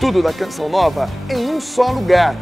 Tudo da Canção Nova em um só lugar.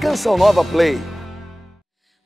Canção Nova Play.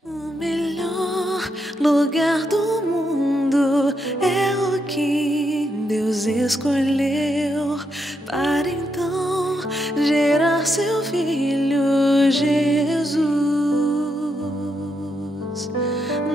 O melhor lugar do mundo é o que Deus escolheu para então gerar seu filho Jesus.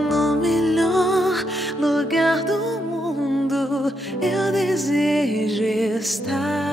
No melhor lugar do mundo eu desejo estar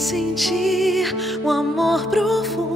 sentir o amor profundo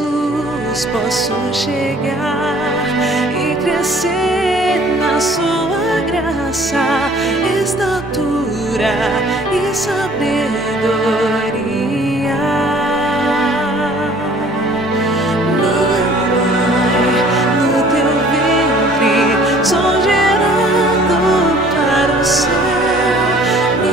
Jesus posso chegar e crescer na sua graça, estatura e sabedoria.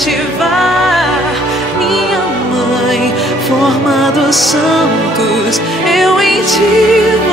Cativar. Minha mãe, forma dos santos, eu em ti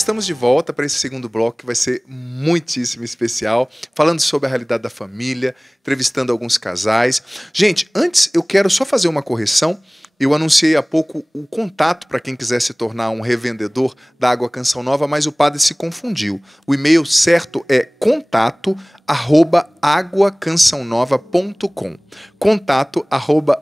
Estamos de volta para esse segundo bloco que vai ser muitíssimo especial, falando sobre a realidade da família, entrevistando alguns casais. Gente, antes eu quero só fazer uma correção. Eu anunciei há pouco o contato para quem quiser se tornar um revendedor da Água Canção Nova, mas o padre se confundiu. O e-mail certo é contato arroba aguacançãonova.com contato arroba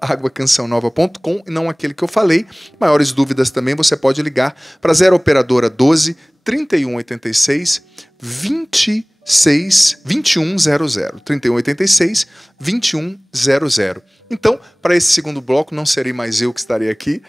aguacançãonova.com e não aquele que eu falei. Maiores dúvidas também você pode ligar para 0 operadora 12 3186 26 2100 3186 2100. Então, para esse segundo bloco não serei mais eu que estarei aqui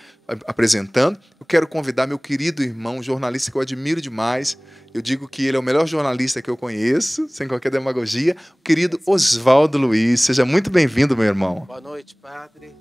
apresentando. Eu quero convidar meu querido irmão, jornalista que eu admiro demais. Eu digo que ele é o melhor jornalista que eu conheço, sem qualquer demagogia, o querido Oswaldo Luiz. Seja muito bem-vindo, meu irmão. Boa noite, padre.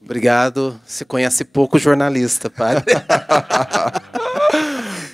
Obrigado. Você conhece pouco jornalista, padre.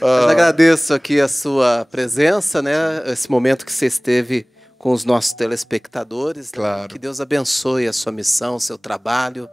Mas agradeço aqui a sua presença, né? Esse momento que você esteve com os nossos telespectadores. né? Claro. Que Deus abençoe a sua missão, o seu trabalho,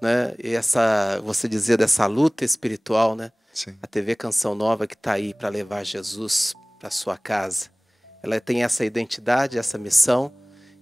né? E essa, você dizia dessa luta espiritual, né? Sim. A TV Canção Nova que está aí para levar Jesus para sua casa. Ela tem essa identidade, essa missão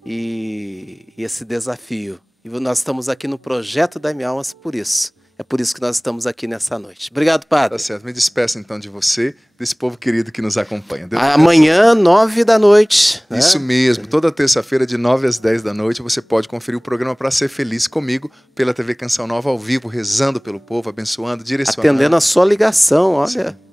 e, e esse desafio. E nós estamos aqui no projeto da Minha Almas por isso. É por isso que nós estamos aqui nessa noite. Obrigado, Tá Padre. certo. Me despeço então de você, desse povo querido que nos acompanha. Deus- Amanhã, nove da noite. né? Isso mesmo. Toda terça-feira, de 9 às 10 da noite, você pode conferir o programa para ser feliz comigo pela TV Canção Nova ao vivo, rezando pelo povo, abençoando, direcionando. Atendendo a sua ligação, olha.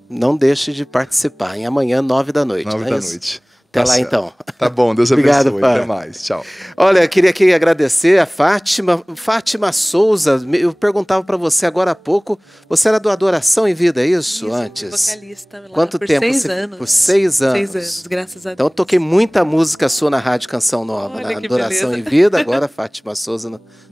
Não deixe de participar. Em amanhã, nove da noite. 9 não é da isso? noite. Até Tá lá, certo. então. Tá bom, Deus Obrigado, abençoe. pai. Até mais. Tchau. Olha, queria aqui agradecer a Fátima. Fátima Souza, me- eu perguntava para você agora há pouco, você era do Adoração em Vida, é isso? Isso, Antes? vocalista lá Quanto por tempo? Seis você- anos. Por seis anos. Seis anos, graças a Deus. Então eu toquei muita música sua na Rádio Canção Nova, Olha na Adoração beleza. em Vida, agora Fátima Souza na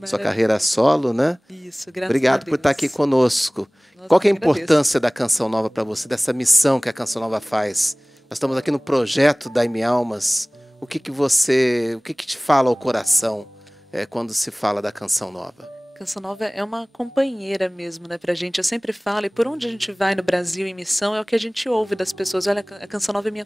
sua carreira solo, né? Isso, graças Obrigado a por estar aqui Deus. conosco. Nossa, Qual que é a eu que agradeço. importância da Canção Nova para você, dessa missão que a Canção Nova faz Nós estamos aqui no projeto Daime Almas. O que, que você, o que, que te fala ao coração é, quando se fala da canção nova? Canção Nova é uma companheira mesmo, né, pra gente. Eu sempre falo, e por onde a gente vai no Brasil em missão, é o que a gente ouve das pessoas. Olha, a Canção Nova é minha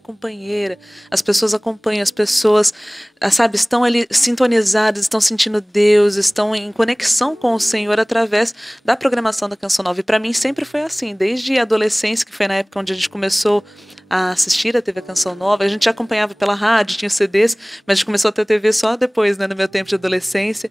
companheira. As pessoas acompanham, as pessoas, ah, sabe, estão ali sintonizadas, estão sentindo Deus, estão em conexão com o Senhor através da programação da Canção Nova. E para mim sempre foi assim, desde a adolescência, que foi na época onde a gente começou a assistir a TV Canção Nova. A gente já acompanhava pela rádio, tinha CDs, mas a gente começou a ter TV só depois, né, no meu tempo de adolescência.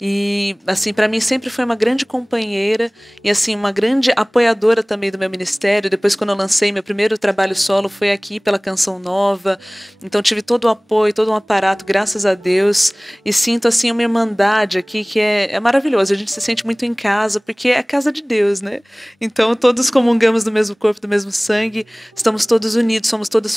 E assim, para mim sempre foi uma grande companheira e assim uma grande apoiadora também do meu ministério. Depois quando eu lancei meu primeiro trabalho solo foi aqui pela Canção Nova. Então tive todo o apoio, todo um aparato, graças a Deus, e sinto assim uma irmandade aqui que é, é maravilhoso. A gente se sente muito em casa porque é a casa de Deus, né? Então todos comungamos do mesmo corpo, do mesmo sangue, estamos todos unidos, somos todos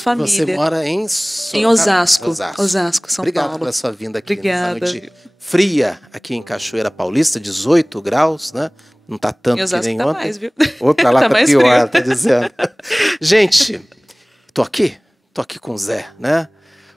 família. Você mora em so... Em Osasco, Osasco, São Obrigado Paulo. pela sua vinda aqui Obrigada. nessa noite fria aqui em Cachoeira Paulista, 18 graus, né? Não tá tanto que Osasco nem tá ontem. mais, viu? Ou pra lá Tá tá, pior, frio. tá dizendo. Gente, tô aqui, tô aqui com o Zé, né?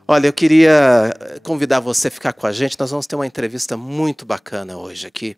Olha, eu queria convidar você a ficar com a gente. Nós vamos ter uma entrevista muito bacana hoje aqui.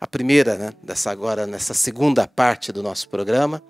A primeira, né, dessa agora, nessa segunda parte do nosso programa.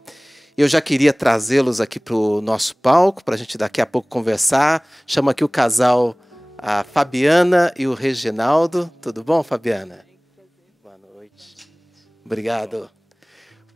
Eu já queria trazê-los aqui para o nosso palco, para a gente daqui a pouco conversar. Chama aqui o casal, a Fabiana e o Reginaldo. Tudo bom, Fabiana? Boa noite. Obrigado.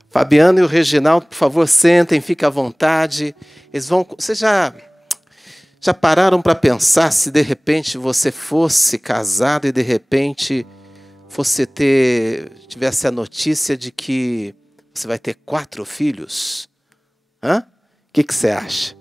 Fabiano e o Reginaldo, por favor, sentem, fiquem à vontade. Eles vão. Vocês já, já pararam para pensar se de repente você fosse casado e de repente você ter tivesse a notícia de que você vai ter quatro filhos? Hã? O que, que você acha?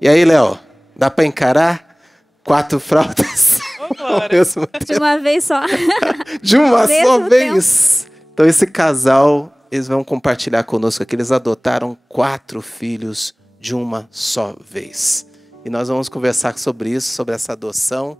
E aí, Léo, dá para encarar quatro fraldas? ao mesmo De uma vez só. de uma só vez. Então, esse casal, eles vão compartilhar conosco aqui. Eles adotaram quatro filhos de uma só vez. E nós vamos conversar sobre isso, sobre essa adoção,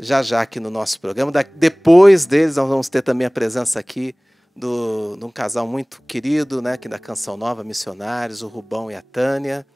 já já aqui no nosso programa. Depois deles, nós vamos ter também a presença aqui do, de um casal muito querido, né, aqui da Canção Nova, Missionários, o Rubão e a Tânia.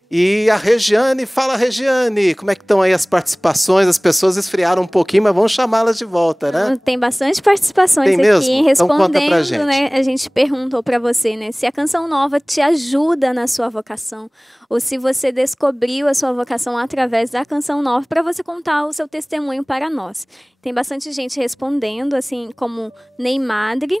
E a Regiane, fala Regiane, como é que estão aí as participações? As pessoas esfriaram um pouquinho, mas vamos chamá-las de volta, né? Tem bastante participações Tem aqui, mesmo? Então conta pra respondendo, gente. né? A gente perguntou para você, né, se a canção nova te ajuda na sua vocação ou se você descobriu a sua vocação através da canção nova para você contar o seu testemunho para nós. Tem bastante gente respondendo, assim como Neymadre,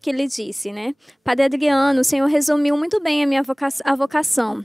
que ele disse, né? Padre Adriano, o Senhor resumiu muito bem a minha voca a vocação.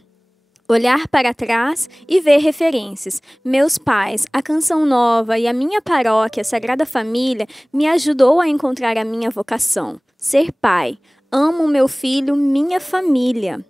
Olhar para trás e ver referências. Meus pais, a Canção Nova e a minha paróquia, Sagrada Família, me ajudou a encontrar a minha vocação. Ser pai. Amo meu filho, minha família.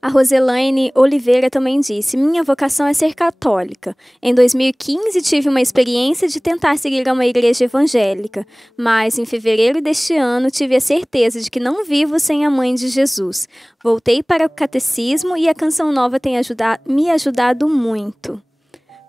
A Roselaine Oliveira também disse: Minha vocação é ser católica. Em 2015 tive uma experiência de tentar seguir uma igreja evangélica, mas em fevereiro deste ano tive a certeza de que não vivo sem a mãe de Jesus. Voltei para o catecismo e a canção nova tem ajuda- me ajudado muito.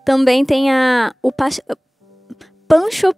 Também tem a, o Pancho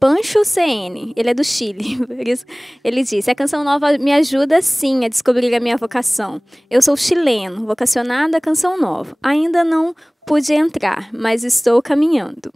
Pancho CN, ele é do Chile, ele disse: A canção nova me ajuda sim a descobrir a minha vocação. Eu sou chileno, vocacionado à canção nova. Ainda não pude entrar, mas estou caminhando.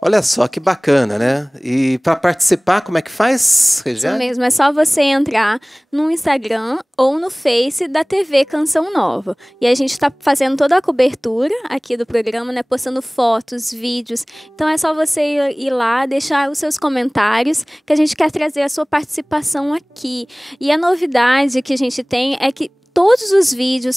Olha só que bacana, né? E para participar, como é que faz, Isso Regiane? mesmo, é só você entrar no Instagram ou no Face da TV Canção Nova. E a gente está fazendo toda a cobertura aqui do programa, né? Postando fotos, vídeos. Então é só você ir lá, deixar os seus comentários, que a gente quer trazer a sua participação aqui. E a novidade que a gente tem é que todos os vídeos,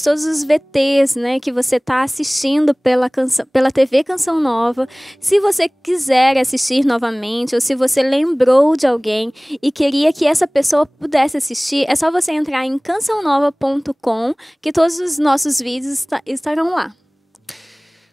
todos os VTs, né, que você está assistindo pela, canção, pela TV Canção Nova, se você quiser assistir novamente ou se você lembrou de alguém e queria que essa pessoa pudesse assistir, é só você entrar em cançãonova.com que todos os nossos vídeos esta- estarão lá.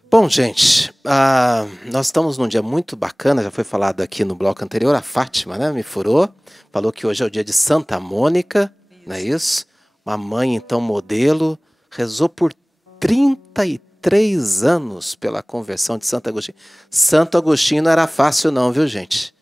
Bom, gente, ah, nós estamos num dia muito bacana, já foi falado aqui no bloco anterior, a Fátima, né, me furou, falou que hoje é o dia de Santa Mônica, não é isso? Uma mãe, então, modelo, rezou por 33 anos pela conversão de Santo Agostinho. Santo Agostinho não era fácil não, viu, gente?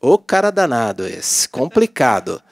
O cara danado esse, complicado.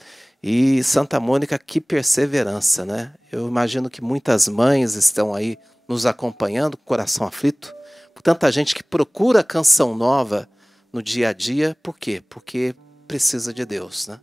E Santa Mônica, que perseverança, né? Eu imagino que muitas mães estão aí nos acompanhando, coração aflito, tanta gente que procura canção nova no dia a dia, por quê? Porque precisa de Deus, né?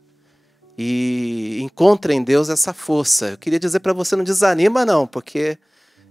E encontra em Deus essa força. Eu queria dizer para você, não desanima não, porque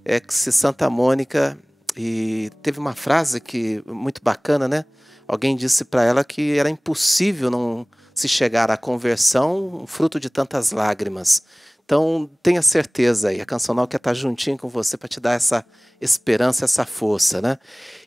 é que se Santa Mônica e teve uma frase que muito bacana, né? Alguém disse para ela que era impossível não se chegar à conversão fruto de tantas lágrimas. Então, tenha certeza aí, a Canção Nova quer estar juntinho com você para te dar essa esperança, essa força. Né?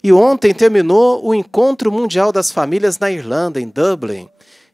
E ontem terminou o Encontro Mundial das Famílias na Irlanda, em Dublin.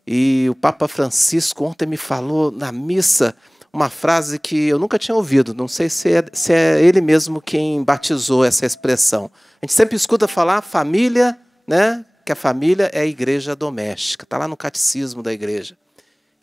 E o Papa Francisco ontem me falou na missa uma frase que eu nunca tinha ouvido, não sei se é, se é ele mesmo quem batizou essa expressão. A gente sempre escuta falar família, né? que a família é a igreja doméstica, está lá no catecismo da igreja.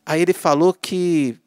Aí ele falou que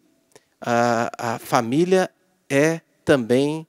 a, a família é também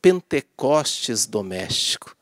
Pentecostes doméstico.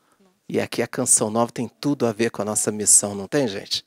E aqui a canção nova tem tudo a ver com a nossa missão, não tem, gente?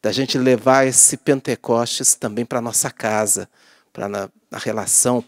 Da gente levar esse Pentecostes também para a nossa casa, para na, na relação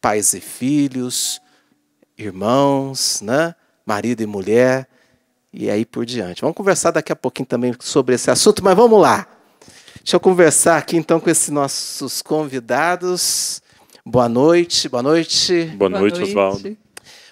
pais e filhos, irmãos, né? marido e mulher, e aí por diante. Vamos conversar daqui a pouquinho também sobre esse assunto, mas vamos lá. Deixa eu conversar aqui então com esses nossos convidados. Boa noite, boa noite. Boa, boa noite, Oswaldo.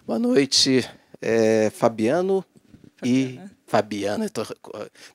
Boa noite, é, Fabiano Fabiana. E Fabiana. Tô,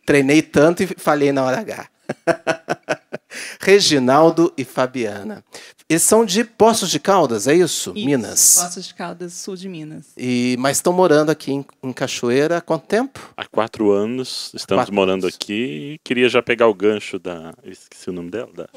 treinei tanto e falhei na hora H. Reginaldo e Fabiana. Eles são de Poços de Caldas, é isso? isso Minas. Poços de Caldas, sul de Minas. E, mas estão morando aqui em, em Cachoeira há quanto tempo? Há quatro anos estamos quatro morando anos. aqui e queria já pegar o gancho da. Esqueci o nome dela? Da,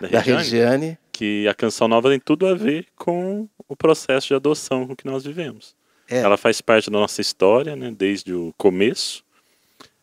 da, da Regiane, Regiane. Que a canção nova tem tudo a ver com o processo de adoção que nós vivemos. É. Ela faz parte da nossa história, né, desde o começo.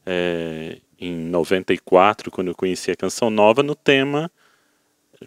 É, em 94, quando eu conheci a Canção Nova, no tema,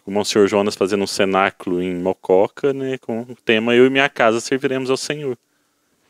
o Monsenhor Jonas fazendo um cenáculo em Mococa, né, com o tema Eu e Minha Casa Serviremos ao Senhor,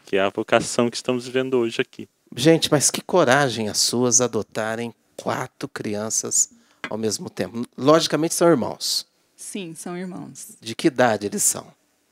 que é a vocação que estamos vivendo hoje aqui. Gente, mas que coragem as suas adotarem quatro crianças ao mesmo tempo. Logicamente são irmãos. Sim, são irmãos. De que idade eles são?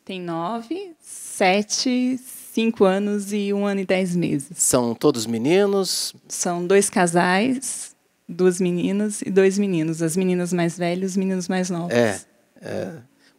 Tem nove, sete, cinco anos e um ano e dez meses. São todos meninos? São dois casais, duas meninas e dois meninos. As meninas mais velhas, os meninos mais novos. É. é.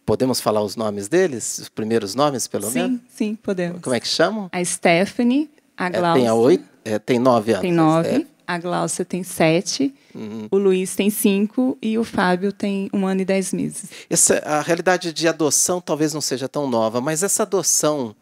Podemos falar os nomes deles? Os primeiros nomes, pelo sim, menos? Sim, sim, podemos. Como é que chamam? A Stephanie, a Glaucia. É, tem, a oito, é, tem nove anos. Tem nove. A Glaucia tem sete, uhum. o Luiz tem cinco e o Fábio tem um ano e dez meses. Essa, a realidade de adoção talvez não seja tão nova, mas essa adoção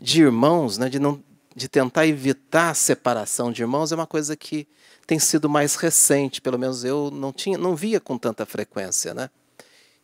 de irmãos, né, de, não, de tentar evitar a separação de irmãos, é uma coisa que tem sido mais recente, pelo menos eu não, tinha, não via com tanta frequência. Né?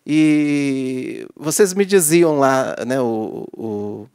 E vocês me diziam lá, né, o, o,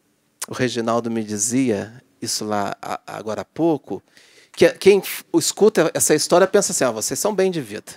o Reginaldo me dizia isso lá agora há pouco, que quem escuta essa história pensa assim: ah, vocês são bem de vida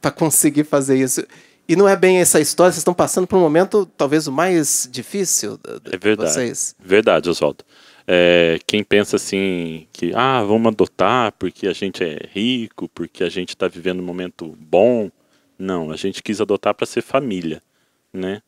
para conseguir fazer isso. E não é bem essa história, vocês estão passando por um momento talvez o mais difícil de é verdade, vocês. Verdade, Oswaldo. É, quem pensa assim que ah, vamos adotar porque a gente é rico, porque a gente está vivendo um momento bom. Não, a gente quis adotar para ser família, né?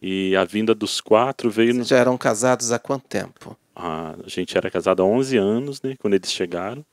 E a vinda dos quatro veio... Vocês já eram casados há quanto tempo? Ah, a gente era casado há 11 anos, né, quando eles chegaram.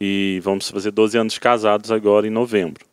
E vamos fazer 12 anos casados agora em novembro.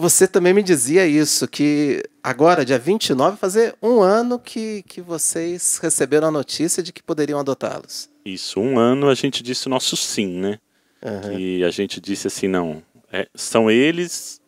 Você também me dizia isso, que agora, dia 29, fazer um ano que, que vocês receberam a notícia de que poderiam adotá-los. Isso, um ano a gente disse o nosso sim, né? Uhum. E a gente disse assim, não, é, são eles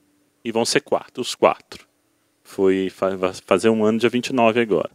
e vão ser quatro, os quatro. Foi fazer um ano dia 29 agora.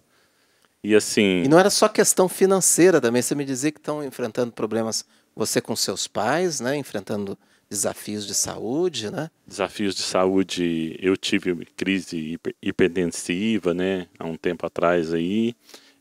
E assim. E não era só questão financeira também. Você me dizia que estão enfrentando problemas, você com seus pais, né? Enfrentando desafios de saúde, né? Desafios de saúde, eu tive crise hipertensiva, né, há um tempo atrás aí.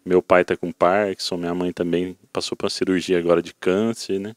Meu pai está com Parkinson, minha mãe também passou por uma cirurgia agora de câncer, né?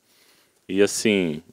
E assim,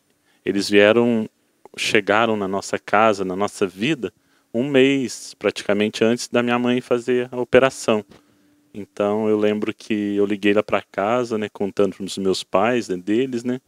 eles vieram, chegaram na nossa casa, na nossa vida, um mês praticamente antes da minha mãe fazer a operação. Então eu lembro que eu liguei lá para casa, né, contando para os meus pais, né, deles, né?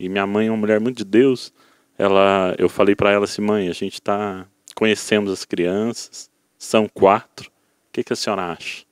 E minha mãe é uma mulher muito de Deus. Ela, eu falei para ela assim, mãe, a gente está conhecemos as crianças, são quatro. O que, que a senhora acha,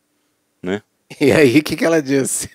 né? E aí, o que, que ela disse?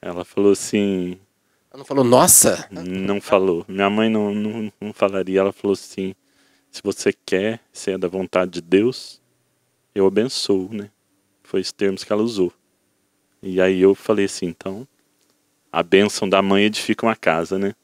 Ela falou assim, Ela não falou, nossa, não falou. Minha mãe não, não, não falaria. Ela falou assim: se você quer, se é da vontade de Deus, eu abençoo, né? Foi os termos que ela usou. E aí eu falei assim: então, a bênção da mãe edifica uma casa, né?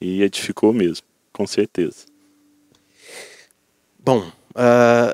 E edificou mesmo, com certeza. bom, ah,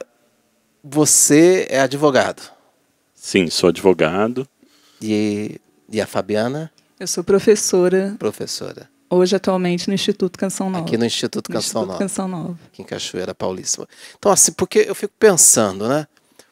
você é advogado. Sim, sou advogado. E, e a Fabiana, Eu sou professora professora, hoje atualmente no Instituto Canção Nova. aqui no Instituto No Canção Instituto Nova. Canção Nova. aqui em Cachoeira Paulista. Então, assim, porque eu fico pensando, né?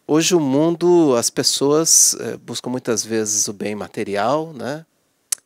Hoje o mundo, as pessoas eh, buscam muitas vezes o bem material, né?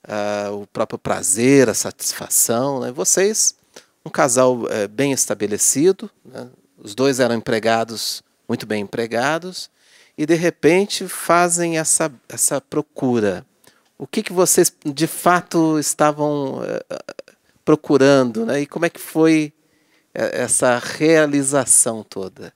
Ah, o próprio prazer, a satisfação. Né? Vocês, um casal eh, bem estabelecido, né? os dois eram empregados, muito bem empregados, e de repente fazem essa, essa procura. O que, que vocês de fato estavam eh, procurando, né? E como é que foi eh, essa realização toda?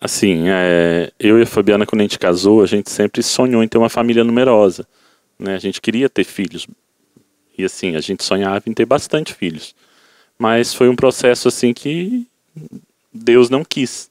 Assim, é, eu e a Fabiana, quando a gente casou, a gente sempre sonhou em ter uma família numerosa. Né? A gente queria ter filhos. E assim, a gente sonhava em ter bastante filhos. Mas foi um processo assim que Deus não quis.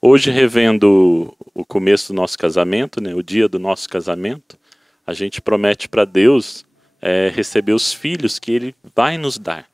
Hoje, revendo o começo do nosso casamento, né, o dia do nosso casamento, a gente promete para Deus é, receber os filhos que Ele vai nos dar.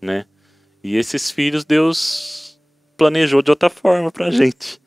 Né? E esses filhos Deus planejou de outra forma para a gente.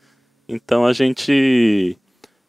Então a gente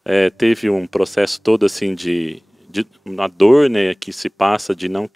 é, teve um processo todo assim de, de uma dor, né, que se passa de não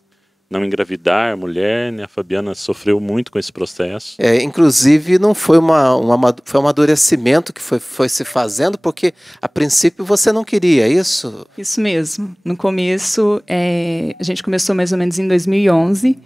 não engravidar a mulher, né? A Fabiana sofreu muito com esse processo. É, inclusive, não foi uma, um ama- foi um amadurecimento que foi, foi se fazendo, porque a princípio você não queria é isso. Isso mesmo. No começo, é, a gente começou mais ou menos em 2011.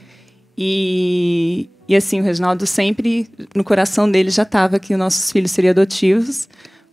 E, e assim, o Reginaldo sempre, no coração dele, já estava que nossos filhos seriam adotivos.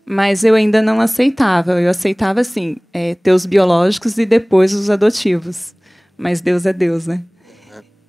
Mas eu ainda não aceitava. Eu aceitava, assim, é, ter os biológicos e depois os adotivos. Mas Deus é Deus, né?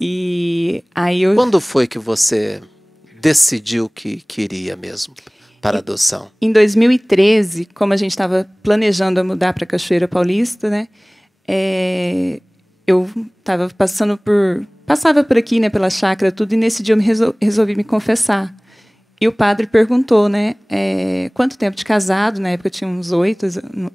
E aí eu... Quando foi que você decidiu que queria mesmo para adoção? Em 2013, como a gente estava planejando mudar para Cachoeira Paulista, né? é, eu estava passando por passava por aqui, né, pela chácara tudo, e nesse dia eu me resol- resolvi me confessar. E o padre perguntou, né, é, quanto tempo de casado? Na época eu tinha uns oito,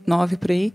nove por aí.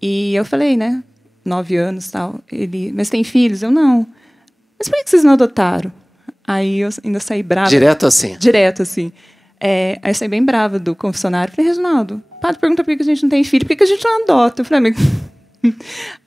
E eu falei, né, nove anos, tal. Ele, mas tem filhos? Eu não. Mas por que vocês não adotaram? Aí eu ainda saí brava. Direto assim. Direto, assim. É, aí eu saí bem brava do confessionário. Falei, Reginaldo, o padre pergunta por que a gente não tem filho, por que que a gente não adota? Eu falei, amigo.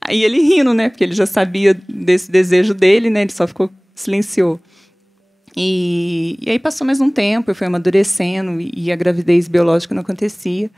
Aí ele rindo, né? Porque ele já sabia desse desejo dele, né? Ele só ficou, silenciou. E, e aí passou mais um tempo, eu fui amadurecendo e, a gravidez biológica não acontecia.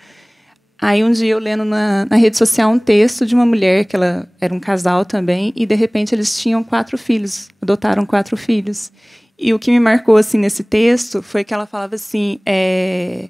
Aí um dia eu lendo na, na rede social um texto de uma mulher que ela era um casal também e de repente eles tinham quatro filhos, adotaram quatro filhos. E o que me marcou assim nesse texto foi que ela falava assim: é,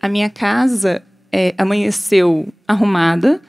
a minha casa é, amanheceu arrumada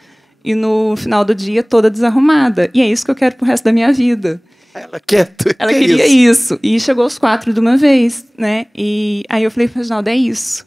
e no final do dia toda desarrumada. E é isso que eu quero pro resto da minha vida. Ela quer. Ela quer queria isso. isso. E chegou os quatro de uma vez, né? E aí eu falei, Reginaldo, é isso.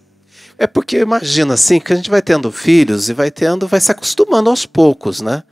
É porque imagina assim que a gente vai tendo filhos e vai tendo, vai se acostumando aos poucos, né?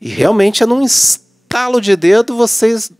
E realmente é num estalo de dedo vocês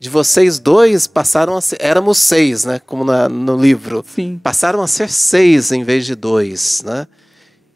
de vocês dois passaram a ser, éramos seis, né? Como na- no livro. Sim. Passaram a ser seis em vez de dois, né?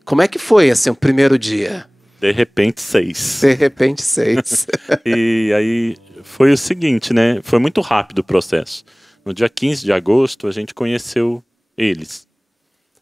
Como é que foi assim o primeiro dia? De repente, seis. De repente seis. E aí foi o seguinte, né? Foi muito rápido o processo. No dia 15 de agosto, a gente conheceu eles.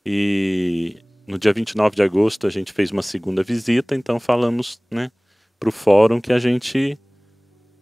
E no dia 29 de agosto, a gente fez uma segunda visita, então falamos né, para o fórum que a gente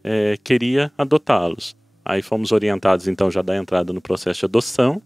eh, queria adotá-los. Aí fomos orientados, então, já da entrada no processo de adoção.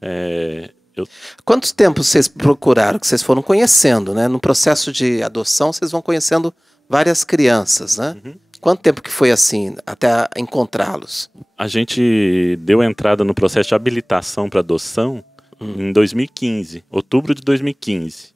Eh, eu Quanto tempo vocês procuraram, que vocês foram conhecendo, né? No processo de adoção, vocês vão conhecendo várias crianças, né? Quanto tempo que foi assim, até encontrá-los? A gente deu entrada no processo de habilitação para adoção em 2015, outubro de 2015.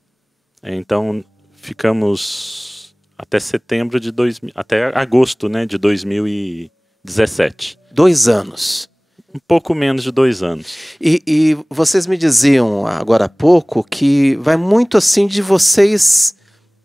É, Então ficamos até setembro de 2000, até agosto, né, de 2017. Dois anos. Um pouco menos de dois anos. E, e vocês me diziam agora há pouco que vai muito assim de vocês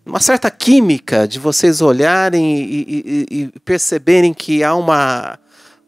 uma certa química de vocês olharem e, e, e perceberem que há uma,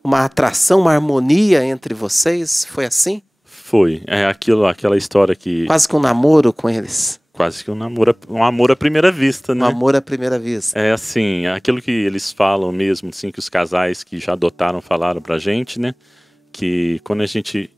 uma atração, uma harmonia entre vocês? Foi assim? Foi. É aquilo, aquela história que. Quase que um namoro com eles. Quase que um namoro, um amor à primeira vista, né? Um amor à primeira vista. É assim, aquilo que eles falam mesmo, assim, que os casais que já adotaram falaram pra gente, né? Que quando a gente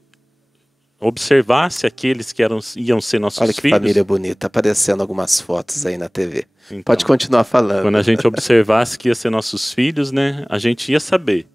observasse aqueles que eram, iam ser nossos Olha que filhos. família bonita, aparecendo algumas fotos aí na TV. Então, Pode continuar falando. Quando a gente observasse que ia ser nossos filhos, né? A gente ia saber.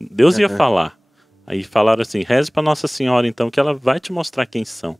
Deus ia falar. Aí falaram assim: reze para Nossa Senhora, então, que ela vai te mostrar quem são.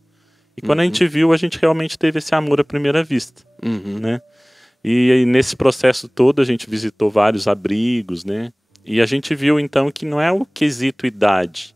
E quando a gente viu, a gente realmente teve esse amor à primeira vista, Uhum. né? E aí, nesse processo todo, a gente visitou vários abrigos, né? E a gente viu, então, que não é o quesito idade.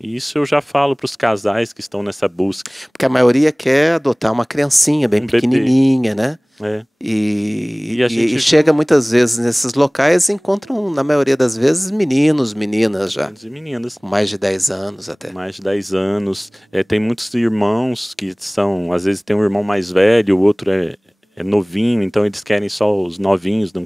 E isso eu já falo para os casais que estão nessa busca. Porque a maioria quer adotar uma criancinha bem Um bebê. pequenininha, né? né? E, E a e- gente- e chega muitas vezes nesses locais e encontram, na maioria das vezes, meninos, meninas já, Meninos e meninas. com mais de 10 anos até. mais de 10 anos. É, tem muitos irmãos que são, às vezes tem um irmão mais velho, o outro é, é novinho, então eles querem só os novinhos, não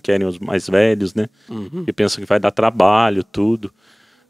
querem os mais velhos, né? Uhum. E pensam que vai dar trabalho, tudo.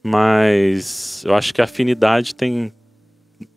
Mas eu acho que a afinidade tem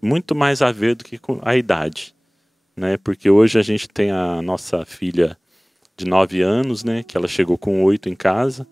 muito mais a ver do que com a idade, né? Porque hoje a gente tem a nossa filha de 9 anos, né? Que ela chegou com 8 em casa.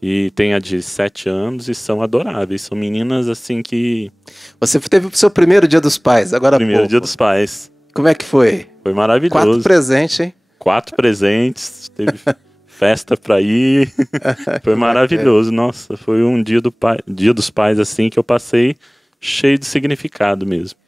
E tem a de 7 anos e são adoráveis. São meninas assim que Você teve o seu primeiro dia dos pais, agora Primeiro pouco. dia dos pais. Como é que foi? Foi Quatro maravilhoso. presentes, hein? Quatro presentes, teve festa pra ir. foi maravilhoso. Nossa, foi um dia, do pai, dia dos pais assim que eu passei cheio de significado mesmo.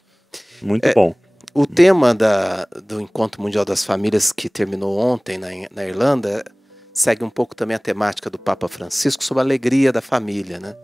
Muito É, bom. O tema da, do Encontro Mundial das Famílias que terminou ontem na, na Irlanda segue um pouco também a temática do Papa Francisco sobre a alegria da família, né?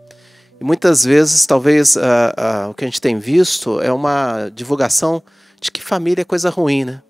E muitas vezes, talvez, ah, ah, o que a gente tem visto é uma divulgação de que família é coisa ruim, né?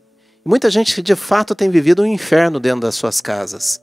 E muita gente, de fato, tem vivido um inferno dentro das suas casas.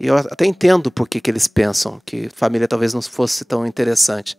E eu até entendo por que, que eles pensam que família talvez não fosse tão interessante.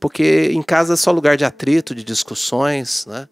Porque em casa é só lugar de atrito, de discussões, né?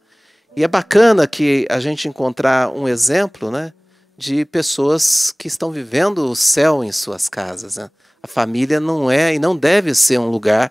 E é bacana que a gente encontrar um exemplo, né, de pessoas que estão vivendo o céu em suas casas. Né? A família não é e não deve ser um lugar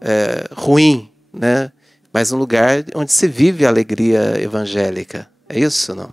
é, ruim, né? Mas um lugar onde se vive a alegria evangélica. É isso, não?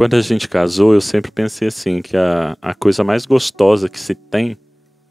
Quando a gente casou, eu sempre pensei assim, que a, a coisa mais gostosa que se tem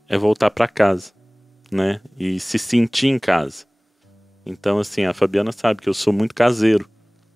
é voltar pra casa, né? E se sentir em casa. Então, assim, a Fabiana sabe que eu sou muito caseiro,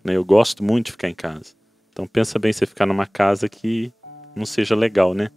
né? Eu gosto muito de ficar em casa. Então, pensa bem você ficar numa casa que não seja legal, né?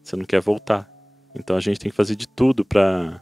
Você não quer voltar. Então, a gente tem que fazer de tudo pra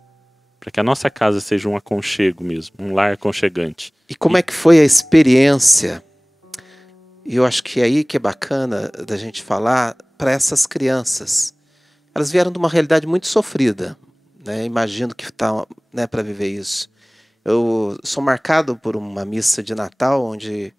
para que a nossa casa seja um aconchego mesmo, um lar aconchegante. E como é que foi a experiência? E eu acho que é aí que é bacana da gente falar para essas crianças. Elas vieram de uma realidade muito sofrida, né? Imagino que está né, para viver isso. Eu sou marcado por uma missa de Natal, onde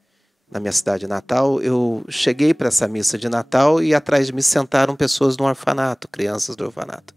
na minha cidade natal, eu cheguei para essa missa de Natal e atrás de mim sentaram pessoas do orfanato, crianças do orfanato.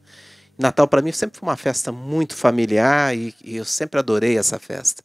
Natal para mim sempre foi uma festa muito familiar e, e, eu sempre adorei essa festa.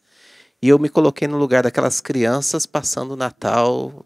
E eu me coloquei no lugar daquelas crianças passando o Natal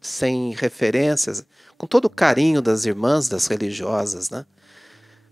sem referências, com todo o carinho das irmãs, das religiosas, né?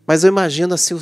Mas eu imagino assim, o, uh,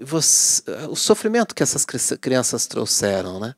você, uh, o sofrimento que essas crianças trouxeram, né?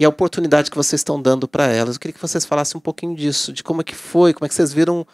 E a oportunidade que vocês estão dando para elas. Eu queria que vocês falassem um pouquinho disso, de como é que foi, como é que vocês viram o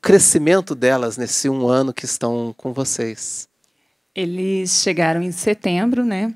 crescimento delas nesse um ano que estão com vocês. Eles chegaram em setembro, né?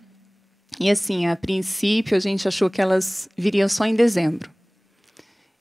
E assim, a princípio a gente achou que elas viriam só em dezembro.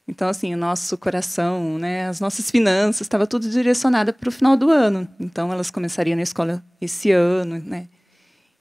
Então, assim, o nosso coração, né, as nossas finanças, estava tudo direcionado para o final do ano. Então, elas começariam na escola esse ano, né?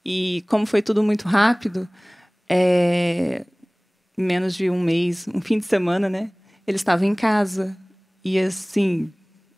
E como foi tudo muito rápido, é, menos de um mês, um fim de semana, né, eles estavam em casa. E assim,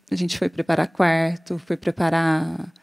a gente foi preparar quarto, foi preparar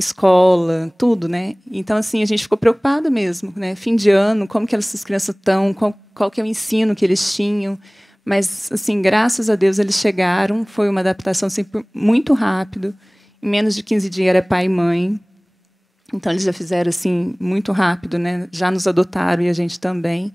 escola, tudo, né? Então assim a gente ficou preocupada mesmo, né? Fim de ano, como que essas crianças estão, qual, qual que é o ensino que eles tinham? Mas assim, graças a Deus eles chegaram, foi uma adaptação assim, muito rápido. Em menos de 15 dias era pai e mãe. Então eles já fizeram assim muito rápido, né? Já nos adotaram e a gente também.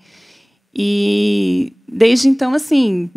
E desde então assim,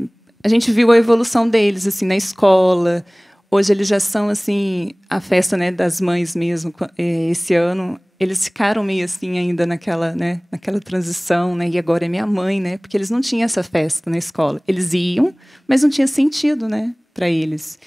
a gente viu a evolução deles assim na escola. Hoje eles já são assim a festa né, das mães mesmo. Eh, esse ano eles ficaram meio assim ainda naquela, né, naquela transição, né? E agora é minha mãe, né? Porque eles não tinham essa festa na escola. Eles iam, mas não tinha sentido, né, para eles.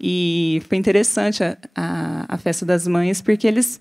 E foi interessante a, a, a, festa das mães porque eles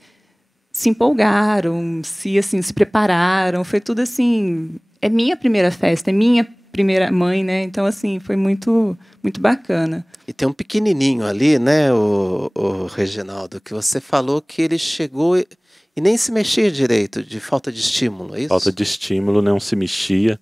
se empolgaram, se assim se prepararam. Foi tudo assim. É minha primeira festa, é minha primeira mãe, né? Então assim foi muito muito bacana. E tem um pequenininho ali, né, o, o Reginaldo, que você falou que ele chegou e nem se mexia direito, de falta de estímulo, é isso? Falta de estímulo, não se mexia.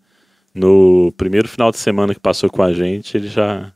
No primeiro final de semana que passou com a gente, ele já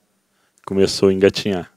começou a engatinhar.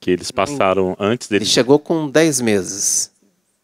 Que eles passaram antes deles. Ele chegou com 10 meses.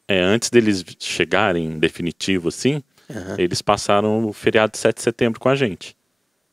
É, antes deles chegarem definitivo assim, uhum. eles passaram o feriado de 7 de setembro com a gente.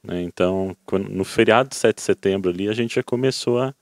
Né? Então, no feriado de 7 de setembro ali, a gente já começou a.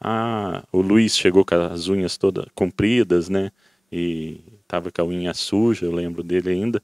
a... O Luiz chegou com as unhas todas compridas, né? E tava com a unha suja, eu lembro dele ainda.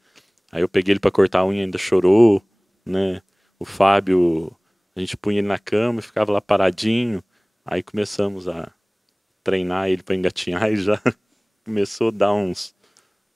Aí eu peguei ele para cortar a unha, ainda chorou, né? O Fábio, a gente punha ele na cama e ficava lá paradinho. Aí começamos a treinar ele para engatinhar e já começou a dar uns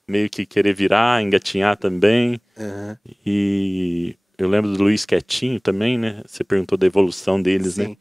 meio que querer virar, engatinhar também. Uhum. E eu lembro do Luiz quietinho também, né? Você perguntou da evolução deles, né? Sim. né?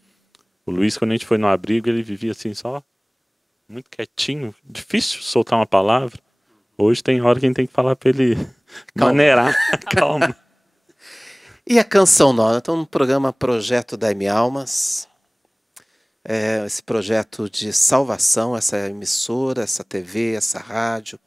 O Luiz, quando a gente foi no abrigo, ele vivia assim só muito quietinho, difícil soltar uma palavra. Hoje tem hora que a gente tem que falar para ele calma. maneirar, calma. E a canção nova? Então, no programa Projeto Daime Almas, é, esse projeto de salvação, essa emissora, essa TV, essa rádio,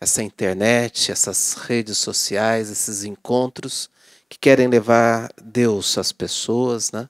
essa internet, essas redes sociais, esses encontros que querem levar Deus às pessoas, né?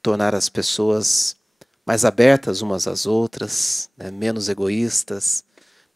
tornar as pessoas mais abertas umas às outras, né? menos egoístas,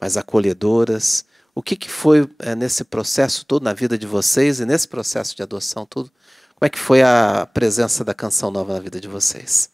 mais acolhedoras. O que, que foi é, nesse processo todo na vida de vocês e nesse processo de adoção tudo? Como é que foi a presença da canção nova na vida de vocês?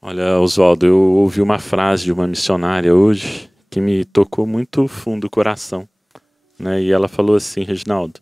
Olha, Oswaldo, eu ouvi uma frase de uma missionária hoje que me tocou muito fundo o coração. Né? E ela falou assim, Reginaldo,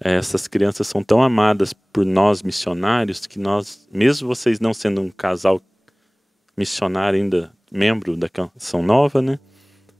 essas crianças são tão amadas por nós missionários que nós, mesmo vocês não sendo um casal missionário ainda, membro da Canção Nova, né?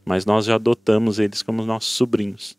mas nós já adotamos eles como nossos sobrinhos.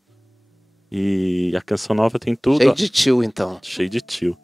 E a Canção Nova tem tudo. Cheio de tio, então. Cheio de tio.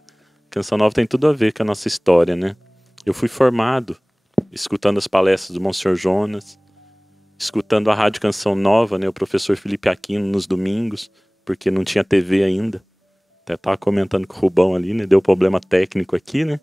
A Canção Nova tem tudo a ver com a nossa história, né? Eu fui formado escutando as palestras do Monsenhor Jonas, escutando a Rádio Canção Nova, né? O professor Felipe Aquino nos domingos, porque não tinha TV ainda. Até tava comentando com o Rubão ali, né? Deu problema técnico aqui, né?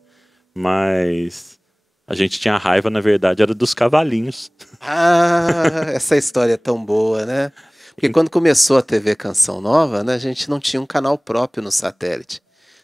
Mas a gente tinha raiva, na verdade, era dos cavalinhos. Ah, essa história é tão boa, né? Porque quando começou a TV Canção Nova, né, a gente não tinha um canal próprio no satélite.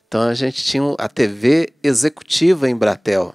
Então a gente tinha a TV executiva em Bratel,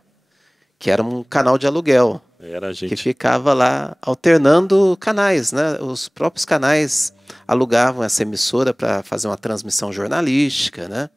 que era um canal de aluguel. Era gente... Que ficava lá alternando canais, né? Os próprios canais alugavam essa emissora para fazer uma transmissão jornalística, né?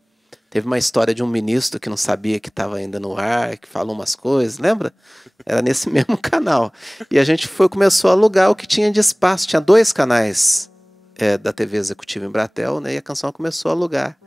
Teve uma história de um ministro que não sabia que estava ainda no ar, que falou umas coisas, lembra? Era nesse mesmo canal. E a gente foi começou a alugar o que tinha de espaço. Tinha dois canais é, da TV Executiva em Bratel, né? E a canção começou a alugar.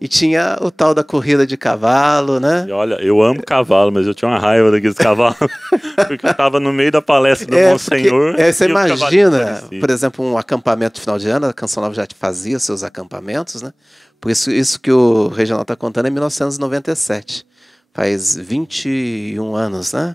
E tinha o tal da corrida de cavalo, né? E olha, eu amo cavalo, mas eu tinha uma raiva daqueles cavalos. porque eu estava no meio da palestra do é, Monsenhor. Porque, é, você imagina, por exemplo, um acampamento de final de ano, a Canção Nova já fazia seus acampamentos, né? Por isso, isso que o Regional está contando é 1997. Faz 21 anos, né?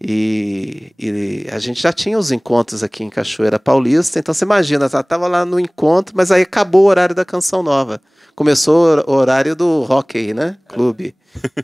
E, e, a gente já tinha os encontros aqui em Cachoeira Paulista, então você imagina, estava lá no encontro, mas aí acabou o horário da canção nova. Começou o horário do hockey, né? Clube.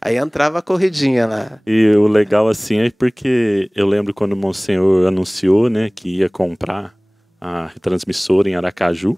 Aí entrava a corridinha lá. E o legal assim é porque eu lembro quando o Monsenhor anunciou, né, que ia comprar a retransmissora em Aracaju.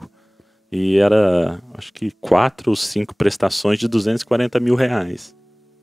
E era, acho que, quatro ou cinco prestações de 240 mil reais.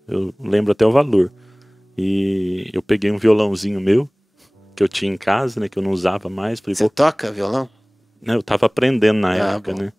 Eu lembro até o valor. E eu peguei um violãozinho meu, que eu tinha em casa, né? Que eu não usava mais. Falei, Você toca violão? Não, eu tava aprendendo na ah, época, bom. né?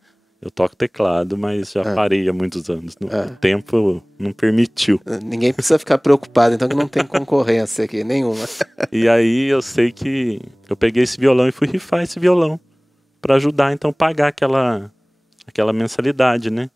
Eu toco teclado, mas já ah. parei há muitos anos. Ah. O tempo não permitiu. Ninguém precisa ficar preocupado, então que não tem concorrência aqui, nenhuma. e aí eu sei que eu peguei esse violão e fui rifar esse violão para ajudar então pagar aquela aquela mensalidade, né?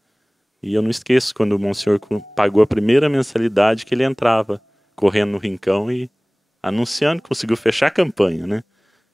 E eu não esqueço quando o Monsenhor pagou a primeira mensalidade que ele entrava correndo no rincão e anunciando, conseguiu fechar a campanha, né?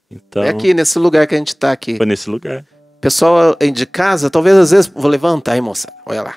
Então, É aqui, nesse lugar que a gente está aqui. foi nesse lugar. Pessoal aí de casa, talvez às vezes. Vou levantar, hein, moça? Olha lá.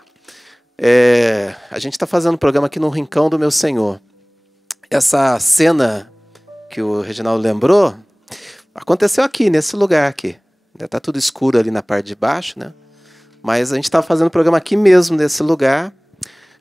É, a gente está fazendo um programa aqui no Rincão do Meu Senhor. Essa cena que o Reginaldo lembrou aconteceu aqui, nesse lugar aqui. Ainda tá tudo escuro ali na parte de baixo, né? Mas a gente estava fazendo o programa aqui mesmo, nesse lugar.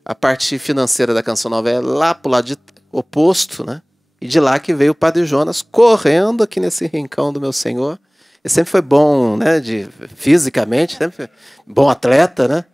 A parte financeira da Canção Nova é lá pro lado de- oposto, né? E de lá que veio o Padre Jonas correndo aqui nesse rincão do meu Senhor. Ele sempre foi bom, né? De, fisicamente, sempre foi bom atleta, né?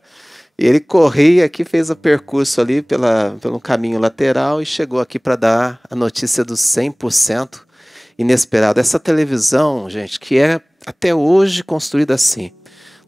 E ele corria aqui, fez o percurso ali pela, pelo caminho lateral e chegou aqui para dar a notícia do 100% inesperado. Essa televisão, gente, que é até hoje construída assim.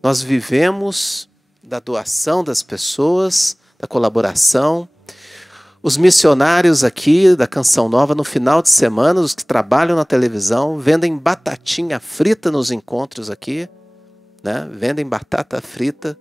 Nós vivemos da doação das pessoas, da colaboração. Os missionários aqui da Canção Nova, no final de semana, os que trabalham na televisão, vendem batatinha frita nos encontros aqui, né? vendem batata frita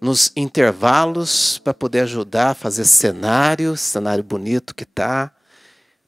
nos intervalos para poder ajudar a fazer cenário, cenário bonito que tá.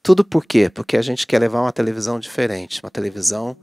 Tudo por quê? Porque a gente quer levar uma televisão diferente, uma televisão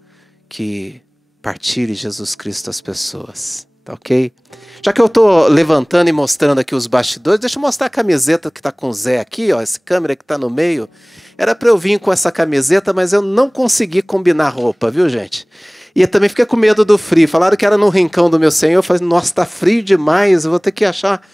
que partilhe Jesus Cristo às pessoas. Tá ok? Já que eu estou levantando e mostrando aqui os bastidores, deixa eu mostrar a camiseta que está com o Zé aqui, ó, essa câmera que está no meio. Era para eu vir com essa camiseta, mas eu não consegui combinar roupa, viu, gente? E eu também fiquei com medo do frio. Falaram que era no rincão do meu senhor. Eu falei, nossa, tá frio demais, eu vou ter que achar.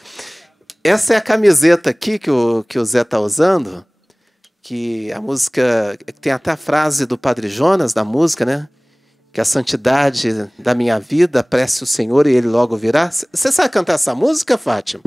Essa é a camiseta aqui que o, que o Zé tá usando, que a música. Tem até a frase do Padre Jonas na música, né? Que a santidade da minha vida apresse o Senhor e ele logo virá. Você sabe cantar essa música, Fátima?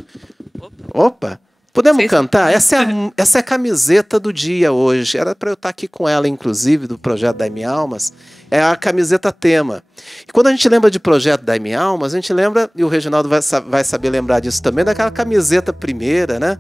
Opa! Podemos Vocês- cantar? Essa é, a, essa é a camiseta do dia hoje. Era para eu estar aqui com ela, inclusive, do projeto Daime Almas. É a camiseta tema. E quando a gente lembra de projeto Daime Almas, a gente lembra, e o Reginaldo vai, vai saber lembrar disso também, daquela camiseta primeira, né?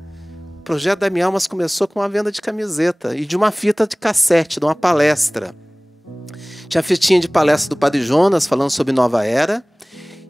O projeto Daime Almas começou com uma venda de camiseta e de uma fita de cassete, de uma palestra. Tinha a fitinha de palestra do Padre Jonas falando sobre Nova Era.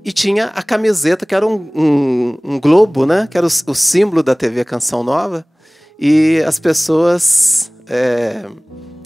E tinha a camiseta, que era um, um- um globo, né? Que era o, o símbolo da TV Canção Nova. E as pessoas é,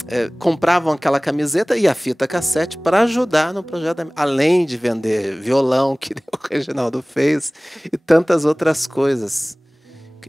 é, compravam aquela camiseta e a fita cassete para ajudar no projeto. Além de vender violão, que o Reginaldo fez, e tantas outras coisas.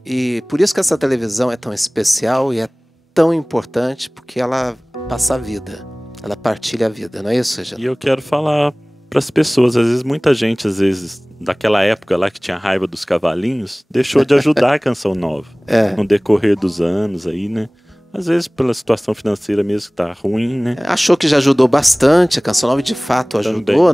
E por isso que essa televisão é tão especial e é tão importante, porque ela passa a vida. Ela partilha a vida, não é isso, Reginaldo? E eu quero falar para as pessoas, às vezes muita gente, às vezes daquela época lá que tinha raiva dos cavalinhos, deixou de ajudar a Canção Nova É. no decorrer dos anos aí, né? Às vezes pela situação financeira mesmo que tá ruim, né? Achou que já ajudou bastante, a Canção Nova de fato ajudou,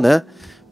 né?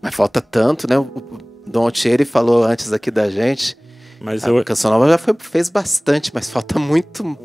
Mas falta tanto, né? O Dom Altieri falou antes aqui da gente. Mas A eu, Canção Nova já foi, fez bastante, mas falta muito.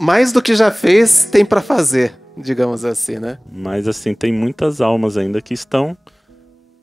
Mais do que já fez, tem para fazer, digamos assim, né? Mas assim, tem muitas almas ainda que estão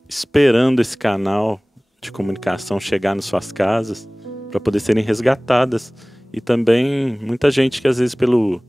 esperando esse canal de comunicação chegar nas suas casas para poder serem resgatadas. E também muita gente que às vezes pelo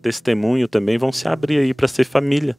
testemunho também vão se abrir aí para ser família,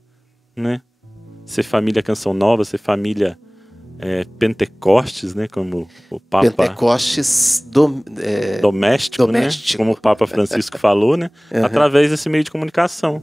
né? Ser família Canção Nova, ser família é, Pentecostes, né? Como o Papa Pentecostes do, é, doméstico, Doméstico. né? Como o Papa Francisco falou, né? Uhum. Através desse meio de comunicação,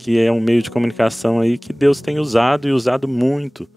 que é um meio de comunicação aí que Deus tem usado e usado muito,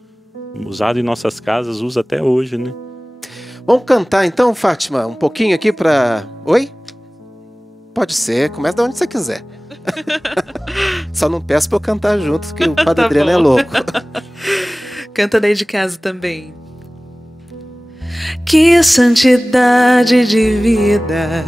usado em nossas casas, usa até hoje, né? Vamos cantar então, Fátima, um pouquinho aqui para. Oi? Pode ser, começa de onde você quiser. Só não peço pra eu cantar junto, que o Padre Tá Adriano é louco. Canta daí de casa também. Que santidade de vida,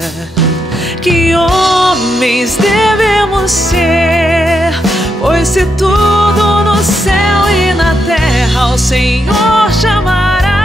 que homens devemos ser, pois se tudo no céu e na terra o Senhor chamará,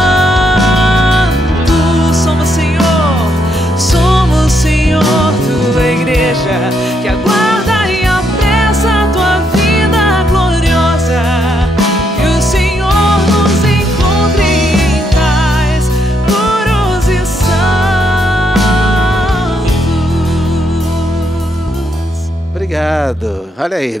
Olha aí.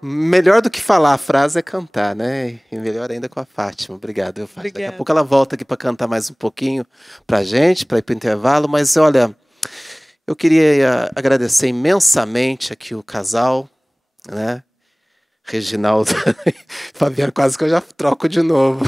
Melhor do que falar a frase é cantar, né? E melhor ainda com a Fátima. Obrigado, Fátima. Daqui a Obrigada. pouco ela volta aqui para cantar mais um pouquinho pra gente, para ir pro intervalo. Mas olha, eu queria eh, agradecer imensamente aqui o casal, né? Reginaldo. Fabiano, quase que eu já troco de novo.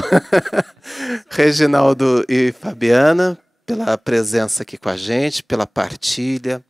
Reginaldo e Fabiana, pela presença aqui com a gente, pela partilha.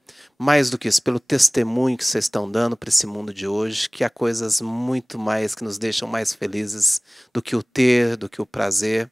Mais do que isso, pelo testemunho que vocês estão dando para esse mundo de hoje, que há coisas muito mais que nos deixam mais felizes do que o ter, do que o prazer.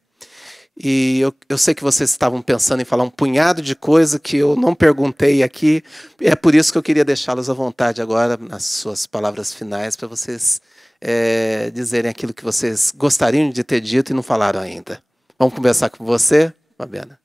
E eu, eu sei que vocês estavam pensando em falar um punhado de coisa que eu não perguntei aqui. É por isso que eu queria deixá-los à vontade agora, nas suas palavras finais, para vocês eh, dizerem aquilo que vocês gostariam de ter dito e não falaram ainda. Vamos conversar com você, Fabiana?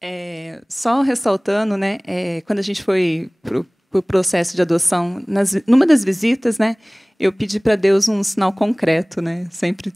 É, só ressaltando, né, é, quando a gente foi para o processo de adoção, nas, numa das visitas, né, eu pedi para Deus um sinal concreto, né, sempre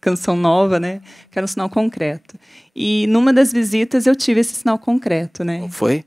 canção nova, né, que era um sinal concreto. E numa das visitas eu tive esse sinal concreto, né, Foi?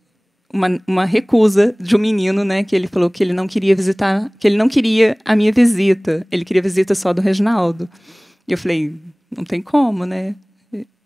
uma, uma recusa de um menino, né, que ele falou que ele não queria visitar, que ele não queria a minha visita, ele queria a visita só do Reginaldo. E eu falei, não tem como, né?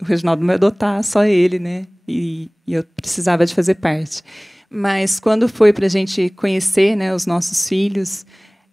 O Reginaldo vai adotar só ele, né? E, e eu precisava de fazer parte. Mas quando foi para a gente conhecer, né, os nossos filhos,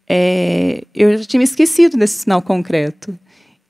é, eu já tinha esquecido desse sinal concreto.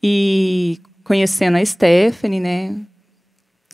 E conhecendo a Stephanie, né,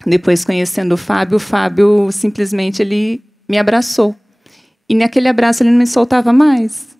depois conhecendo o Fábio, o Fábio simplesmente ele me abraçou. E naquele abraço ele não me soltava mais.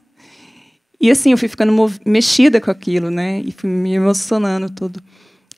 E assim, eu fui ficando mexida com aquilo, né? E fui me emocionando tudo.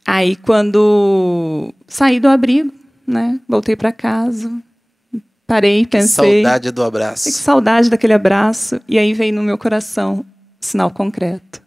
Aí quando saí do abrigo, né? Voltei para casa, parei, pensei, Saudade do que abraço. saudade daquele abraço. E aí veio no meu coração sinal concreto.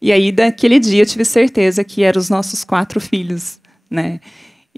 E aí daquele dia eu tive certeza que eram os nossos quatro filhos, né?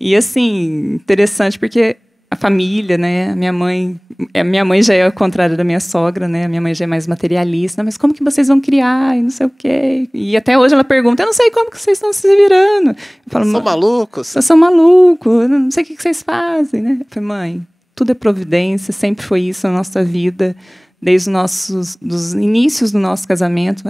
E assim, interessante porque a família, né? A minha mãe, a minha mãe já é ao contrário da minha sogra, né? A minha mãe já é mais materialista, mas como que vocês vão criar e não sei o quê. E até hoje ela pergunta: "Eu não sei como que vocês estão se virando". Eu falo: São "Ma- malucos? vocês são malucos, eu não sei o que que vocês fazem, né? Eu falei, mãe, tudo é providência, sempre foi isso na nossa vida, desde os nossos dos inícios do nosso casamento,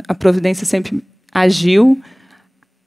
a providência sempre agiu,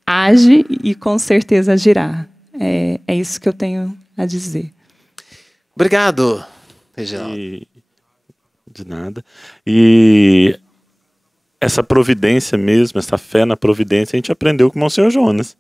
age e com certeza agirá. É, é isso que eu tenho a dizer. Obrigado, Reginaldo. E- de nada. E essa providência mesmo, essa fé na providência, a gente aprendeu com o Monsenhor Jonas.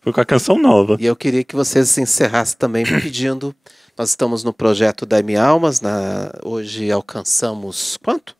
Foi com a canção nova. E eu queria que vocês encerrassem também pedindo. Nós estamos no projeto Daime Almas. Na, hoje alcançamos quanto?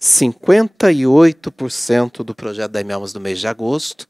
58% do projeto Daime Almas do mês de agosto.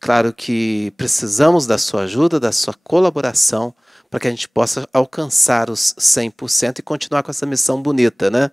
Claro que precisamos da sua ajuda, da sua colaboração, para que a gente possa alcançar os 100% e continuar com essa missão bonita, né?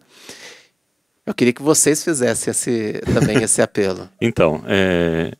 Eu queria que vocês fizessem esse, também esse apelo. Então, é,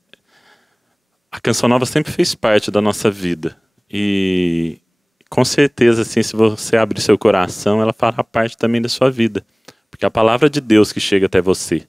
a Canção Nova sempre fez parte da nossa vida. E com certeza, assim, se você abrir seu coração, ela fará parte também da sua vida. Porque a palavra de Deus que chega até você.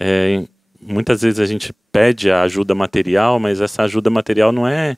É, muitas vezes a gente pede a ajuda material, mas essa ajuda material não é.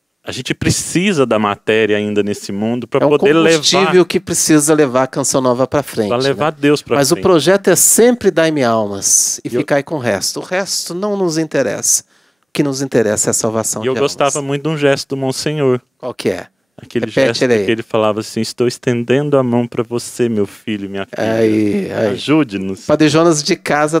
A gente precisa da matéria ainda nesse mundo para É um poder combustível levar, que precisa levar a Canção Nova para frente. para né? levar Deus para Mas frente. o projeto é sempre dar-me almas e E ficar aí com o resto. O resto não nos interessa. O que nos interessa é a salvação E eu gostava muito de um gesto do Monsenhor. Qual que é? Aquele Repete gesto ele que ele falava assim: Estou estendendo a mão para você, meu filho, minha filha. Aí, aí. Ajude-nos. Padre Jonas de casa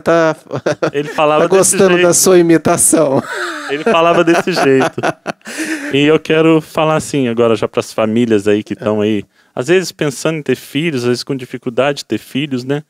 tá, Ele falava tá desse gostando jeito. da sua imitação. Ele falava desse jeito. E eu quero falar assim agora já para as famílias aí que estão aí, às vezes pensando em ter filhos, às vezes com dificuldade de ter filhos, né?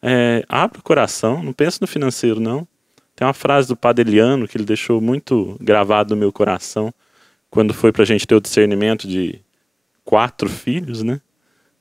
É, abre o coração, não pensa no financeiro não. Tem uma frase do Padre Eliano que ele deixou muito gravado no meu coração quando foi para a gente ter o discernimento de quatro filhos, né?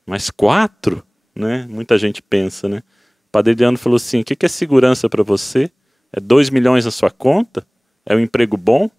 Mas quatro, né? Muita gente pensa, né? Padre Eliano falou assim: o que que é segurança para você? É dois milhões na sua conta? É um emprego bom?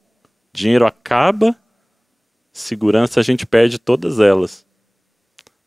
Dinheiro acaba? Segurança a gente perde todas elas.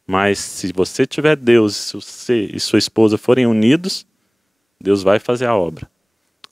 Mas se você tiver Deus, se você e sua esposa forem unidos, Deus vai fazer a obra.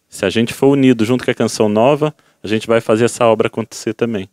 Se a gente for unido junto com a canção nova, a gente vai fazer essa obra acontecer também.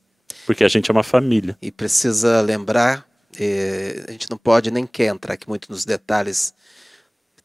Porque a gente é uma família. E precisa lembrar, eh, a gente não pode nem quer entrar aqui muito nos detalhes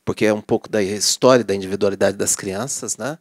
porque é um pouco da história da individualidade das crianças, né?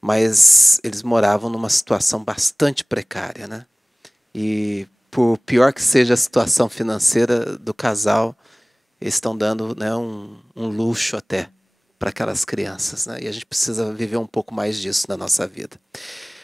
Mas eles moravam numa situação bastante precária, né? E por pior que seja a situação financeira do casal, eles estão dando né, um, um luxo até para aquelas crianças, né? E a gente precisa viver um pouco mais disso na nossa vida.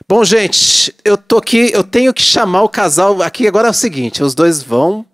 Bom, gente, eu tô aqui, eu tenho que chamar o casal aqui agora é o seguinte, os dois vão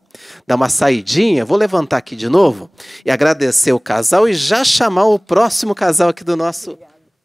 dar uma saidinha, vou levantar aqui de novo e agradecer o casal e já chamar o próximo casal aqui do nosso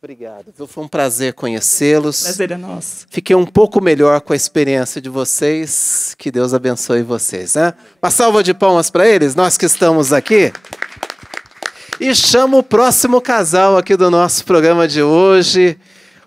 Obrigado. Foi um prazer conhecê-los. Prazer é nosso. Fiquei um pouco melhor com a experiência de vocês. Que Deus abençoe vocês. Né? Uma salva de palmas para eles, nós que estamos aqui. E chamo o próximo casal aqui do nosso programa de hoje,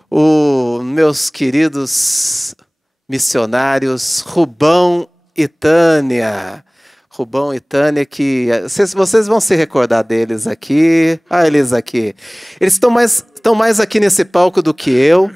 os meus queridos missionários Rubão e Tânia. Rubão e Tânia, que vocês, vocês vão se recordar deles aqui. Ah, eles aqui. Eles estão mais, estão mais aqui nesse palco do que eu,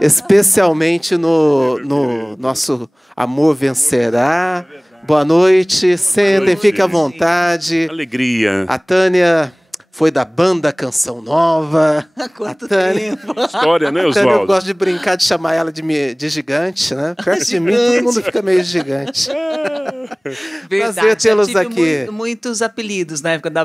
especialmente no, no nosso Amor Vencerá. Boa noite, sentem, fiquem à vontade. Alegria. A Tânia foi da banda Canção Nova. Quanto Tânia, tempo. História, né, Tânia, eu Oswaldo? gosto de brincar, de chamar ela de, de gigante, né? Perto de mim, todo mundo fica meio gigante. Verdade. Prazer tê-los aqui. muito- muitos apelidos na época da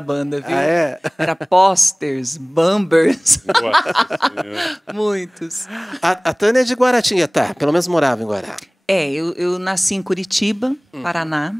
banda, viu? Ah, é? Era posters, bumbers, muitos. A, a Tânia é de Guaratinguetá, pelo menos morava em Guará. É, eu, eu nasci em Curitiba, Hum. Paraná,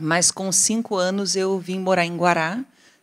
mas com cinco anos eu vim morar em Guará,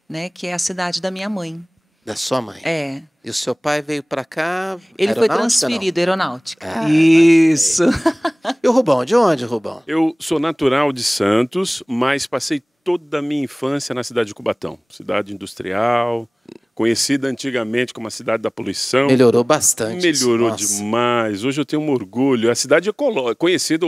né, que é a cidade da minha mãe. Da sua mãe. É. E o seu pai veio pra cá. Ele foi transferido, aeronáutica. Ah, Isso. não? E o Rubão? De onde, Rubão? Eu sou natural de Santos, mas passei toda a minha infância na cidade de Cubatão. Cidade industrial, conhecida antigamente como a cidade da poluição. Melhorou bastante. Melhorou nossa. demais. Hoje eu tenho um orgulho. A cidade ecológica, conhecida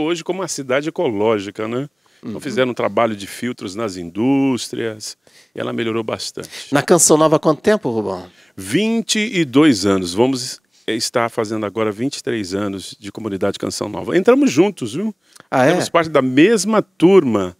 hoje como a cidade ecológica, né? Uhum. Então fizeram um trabalho de filtros nas indústrias ela melhorou bastante. Na Canção Nova há quanto tempo, Rubão? 22 anos. Vamos estar fazendo agora 23 anos de comunidade Canção Nova. Entramos juntos, viu? Ah, é? Temos parte da mesma turma.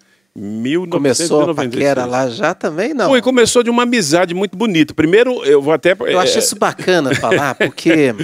Começou a 1996. paquera lá já também? Não. Foi, começou de uma amizade muito bonita. Primeiro, eu vou até. Eu acho é, isso bacana falar, porque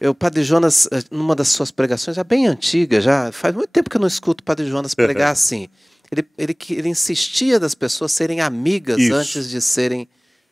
eu, Padre Jonas, eh, numa das suas pregações, já bem antiga, já faz muito tempo que eu não escuto o Padre Jonas pregar assim. Ele, ele, ele insistia das pessoas serem amigas Isso. antes de serem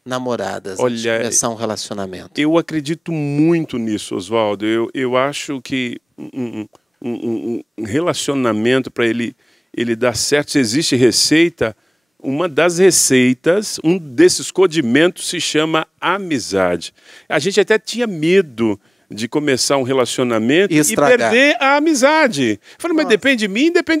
namoradas, antes de Olha, começar um relacionamento. Eu acredito muito nisso, Oswaldo. Eu, eu acho que um, um- um- um relacionamento, para ele, ele dar certo, se existe receita, uma das receitas, um desses condimentos se chama amizade. A gente até tinha medo de começar um relacionamento E e, perder a amizade. Eu falei, mas depende de mim, depende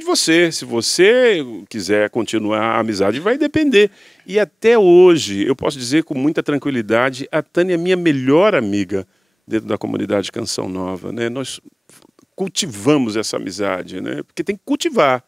de você. Se você quiser continuar a amizade, vai depender. E até hoje, eu posso dizer com muita tranquilidade, a Tânia é minha melhor amiga dentro da comunidade Canção Nova. Né? Nós cultivamos essa amizade, né? porque tem que cultivar.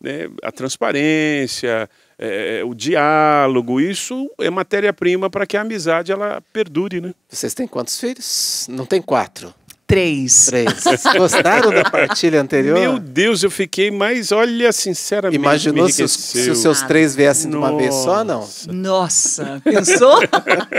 Né? A transparência, é, o diálogo, isso é matéria-prima para que a amizade ela perdure. Né? Vocês têm quantos filhos? Não tem quatro. Três. Três. Gostaram da partilha anterior? Meu Deus, eu fiquei mais, olha, sinceramente, Imaginou se os, se os seus três viessem de uma vez só, não? Nossa. Nossa, pensou?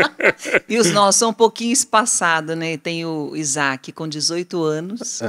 e os nossos são um pouquinho espaçados, né? Tem o Isaac com 18 anos.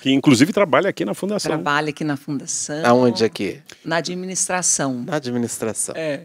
Que inclusive trabalha aqui na fundação. trabalha aqui na fundação. Aonde aqui? Na administração. Na administração. É.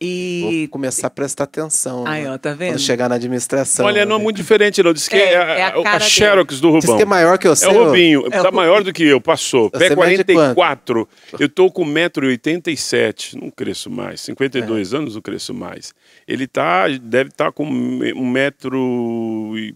Vou E. começar a prestar atenção. Aí, né? ó, tá vendo? Quando chegar na administração. Olha, não é né? muito diferente, não. Diz que É, é, a, é a a- a cara dele. Xerox do Diz Rubão. que é maior que eu É sei. o Rubinho, É o tá Rubinho. maior do que eu, passou. Pé mede 44. Eu tô com 1,87m, não cresço mais. 52 anos não cresço mais. Ele tá, deve estar com 1,90m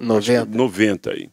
90. aí.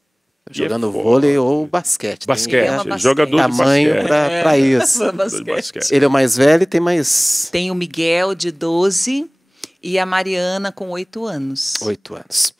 Jogando E é foda. vôlei ou basquete. Tem Basquete, Ama basquete. jogador de Tamanho basquete. pra, pra isso. De basquete. Ele é o mais velho e tem mais Tem o Miguel, de 12, e a Mariana, com 8 anos. oito anos.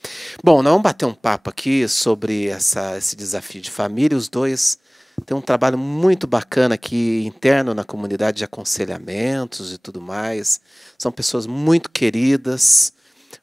Bom, nós vamos bater um papo aqui sobre essa, esse desafio de família. Os dois têm um trabalho muito bacana aqui interno na comunidade de aconselhamentos e tudo mais. São pessoas muito queridas.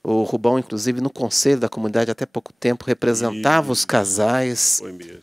O Rubão, inclusive, no conselho da comunidade, até pouco tempo, representava os casais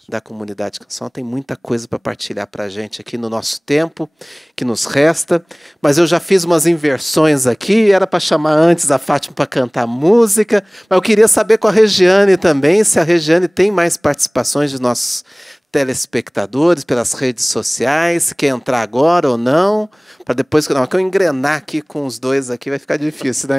da comunidade canção. Tem muita coisa para partilhar para a gente aqui no nosso tempo que nos resta. Mas eu já fiz umas inversões aqui. Era para chamar antes a Fátima para cantar música. Mas eu queria saber com a Regiane também se a Regiane tem mais participações de nossos telespectadores pelas redes sociais, se quer entrar agora ou não, para depois não, que eu engrenar aqui com os dois aqui vai ficar difícil, né,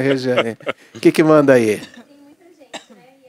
Regiane? O que que manda aí?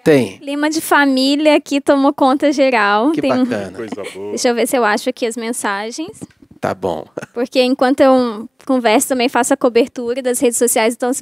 Tem. Clima de família que tomou conta geral. Que Tem um- bacana. Coisa boa. Deixa eu ver se eu acho aqui as mensagens. Tá bom. Porque enquanto eu converso, também faço a cobertura das redes sociais. Então, se-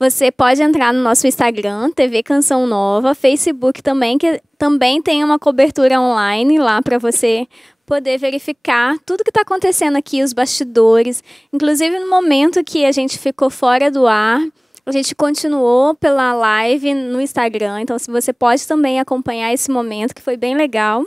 você pode entrar no nosso Instagram, TV Canção Nova, Facebook também, que também tem uma cobertura online lá para você poder verificar tudo que está acontecendo aqui, os bastidores. Inclusive, no momento que a gente ficou fora do ar, a gente continuou pela live no Instagram. Então, se você pode também acompanhar esse momento, que foi bem legal.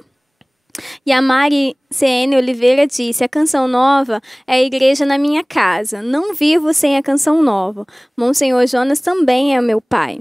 E a Mari CN Oliveira disse: a canção nova é a igreja na minha casa. Não vivo sem a canção nova. Monsenhor Jonas também é meu pai.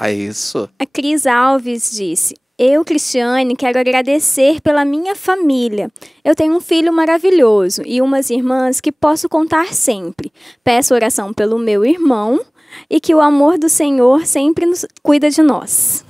É isso. A Cris Alves disse: Eu, Cristiane, quero agradecer pela minha família. Eu tenho um filho maravilhoso e umas irmãs que posso contar sempre. Peço oração pelo meu irmão e que o amor do Senhor sempre nos cuida de nós.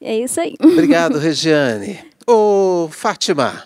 É isso aí. Obrigado, Regiane. Ô, Fátima,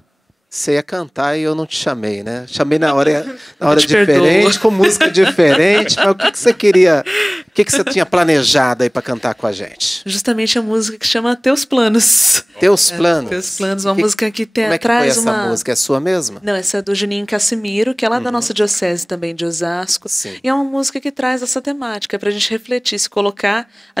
você ia cantar e eu não te chamei, né? Chamei na hora, na hora te diferente, com música diferente. Mas o que, que você queria, o que, que você tinha planejado aí para cantar com a gente? Justamente a música que chama Teus Planos. Teus planos. Teus Planos, uma Que- música que te, Como é que traz foi essa uma. música? É sua mesma? Não, essa é do Juninho Cassimiro, que é lá da nossa diocese também, de Osasco. Sim. E é uma música que traz essa temática, para a gente refletir, se colocar à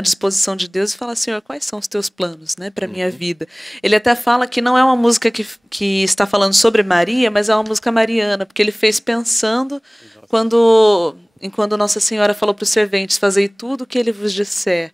disposição de Deus e falar, Senhor, quais são os teus planos né, para minha vida? Ele até fala que não é uma música que, que está falando sobre Maria, mas é uma música mariana, porque ele fez pensando quando, em quando Nossa Senhora falou para os serventes, fazei tudo o que ele vos disser.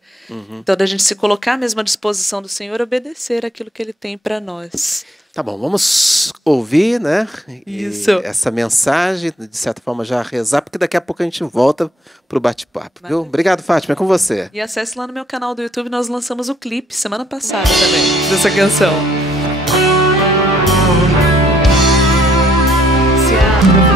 Então, da gente se colocar mesmo à disposição do Senhor, obedecer aquilo que ele tem para nós. Tá bom, vamos ouvir, né? e Isso. Essa mensagem, de certa forma, já rezar, porque daqui a pouco a gente volta pro bate-papo, viu? Obrigado, Fátima, é com você. E acesse lá no meu canal do YouTube, nós lançamos o clipe semana passada também, dessa canção.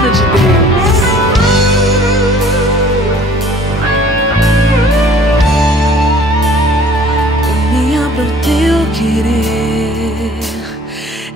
Plano de Deus. Eu me abro ao teu querer,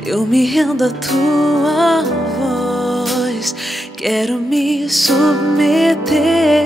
eu me rendo à tua voz, quero me submeter.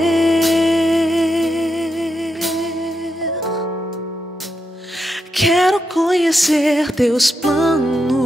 Quero conhecer teus planos.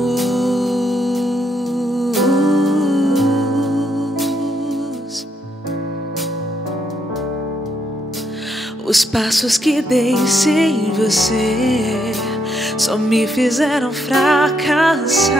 Os passos que dei sem você só me fizeram fracassar.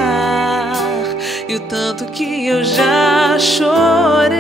E o tanto que eu já chorei.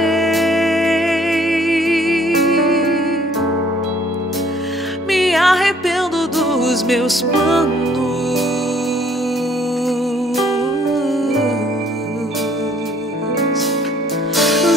Me arrependo dos meus planos.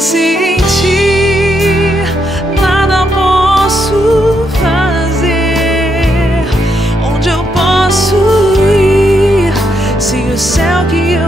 Sem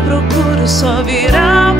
procuro só virá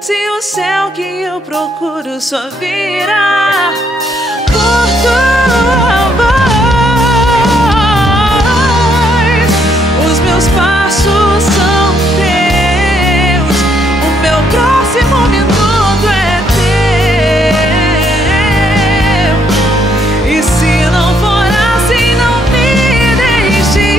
se o céu que eu procuro só virá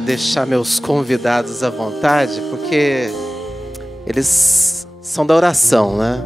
deixar meus convidados à vontade, porque eles são da oração, né?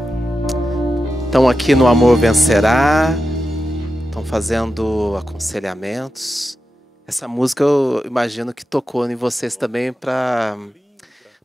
Estão aqui no Amor Vencerá, estão fazendo aconselhamentos. Essa música eu imagino que tocou em vocês também para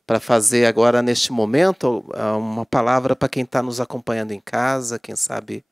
para fazer agora neste momento uma palavra para quem está nos acompanhando em casa, quem sabe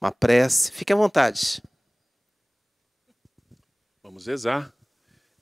uma prece. Fique à vontade. Vamos rezar.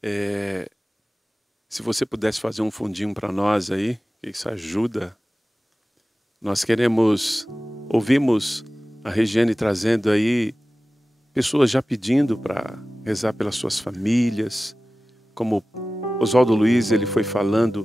É, se você pudesse fazer um fundinho para nós aí, isso ajuda. Nós queremos, ouvimos a Regiane trazendo aí pessoas já pedindo para rezar pelas suas famílias, como Oswaldo Luiz ele foi falando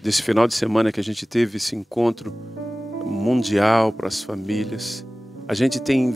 desse final de semana que a gente teve esse encontro mundial para as famílias. A gente tem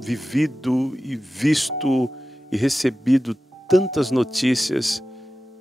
vivido e visto e recebido tantas notícias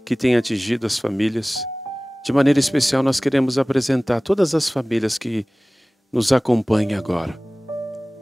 que têm atingido as famílias. De maneira especial, nós queremos apresentar todas as famílias que nos acompanham agora,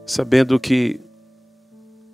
sabendo que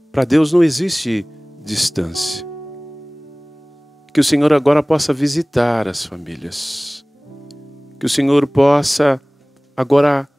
para Deus não existe distância. Que o Senhor agora possa visitar as famílias. Que o Senhor possa agora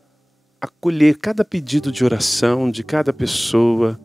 acolher cada pedido de oração de cada pessoa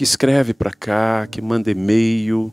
que escreve para cá, que manda e-mail,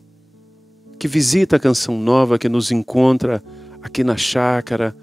que visita a Canção Nova, que nos encontra aqui na chácara,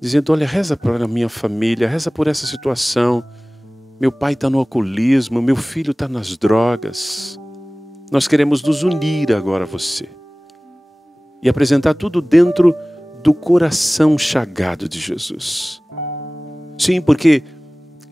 dizendo: Olha, reza para minha família, reza por essa situação. Meu pai está no alcoolismo, meu filho está nas drogas. Nós queremos nos unir agora a você e apresentar tudo dentro do coração chagado de Jesus. Sim, porque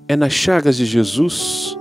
é nas chagas de Jesus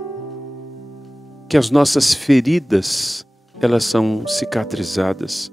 que as nossas feridas elas são cicatrizadas.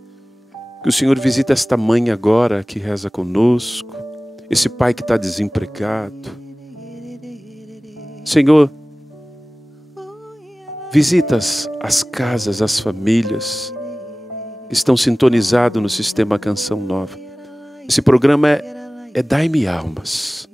Que o Senhor visita esta mãe agora que reza conosco, esse pai que está desempregado. Senhor, visita as, as casas, as famílias que estão sintonizados no sistema Canção Nova. Esse programa é, é Dai-me Almas.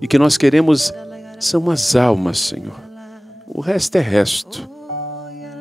E que nós queremos são as almas, Senhor. O resto é resto.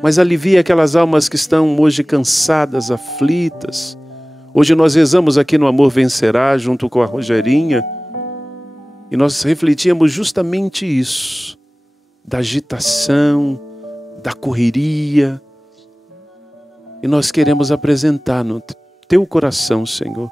Mas alivia aquelas almas que estão hoje cansadas, aflitas. Hoje nós rezamos aqui no Amor Vencerá, junto com a Rogerinha, e nós refletíamos justamente isso, da agitação, da correria. E nós queremos apresentar no teu coração, Senhor,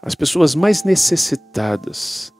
as pessoas mais necessitadas,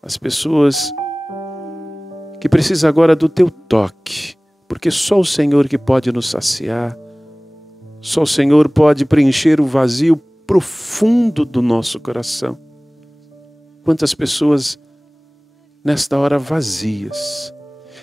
as pessoas que precisam agora do teu toque, porque só o Senhor que pode nos saciar, só o Senhor pode preencher o vazio profundo do nosso coração. Quantas pessoas nesta hora vazias.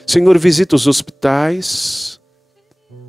Senhor, visita os hospitais,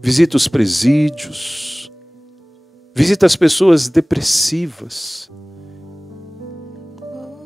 visita os presídios, visita as pessoas depressivas,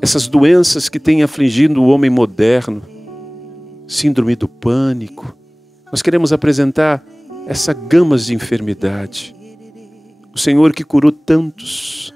essas doenças que têm afligido o homem moderno, síndrome do pânico. Nós queremos apresentar essa gamas de enfermidade. O Senhor que curou tantos.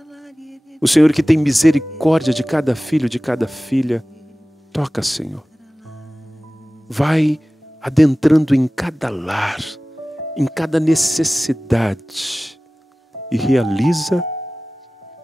O Senhor que tem misericórdia de cada filho, de cada filha. Toca, Senhor. Vai adentrando em cada lar, em cada necessidade e realiza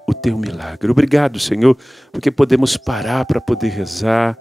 o teu milagre. Obrigado, Senhor, porque podemos parar para poder rezar.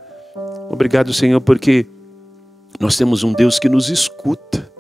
Obrigado, Senhor, porque nós temos um Deus que nos escuta.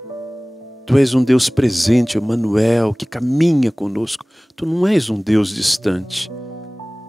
Tu és um Deus presente, Emmanuel, que caminha conosco. Tu não és um Deus distante.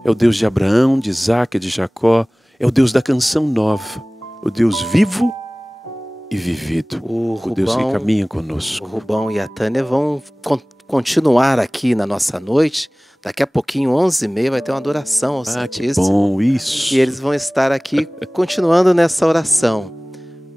É o Deus de Abraão, de Isaac, de Jacó. É o Deus da canção nova. O Deus vivo e vivido. O, O Deus que Rubão- caminha O conosco. Rubão e a Tânia vão con- continuar aqui na nossa noite. Daqui a pouquinho, 11h30, vai ter uma adoração ao Ah, que Santíssimo. bom, isso. E eles vão estar aqui continuando nessa oração.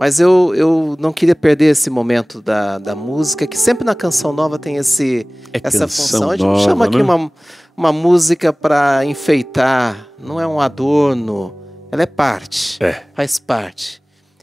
Mas eu, eu não queria perder esse momento da, da música, que sempre na Canção Nova tem esse, É essa função. A gente nova, chama aqui né? uma, uma música para enfeitar, não é um adorno, ela é parte, É. faz parte.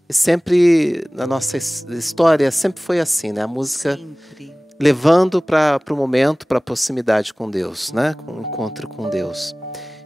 E sempre, na nossa his- história, sempre foi assim, né? A música Sempre. levando para o momento, para a proximidade com Deus, né? Com o encontro com Deus.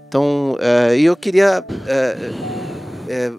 Então, eh, e eu queria eh, eh,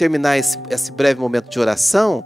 terminar esse, esse breve momento de oração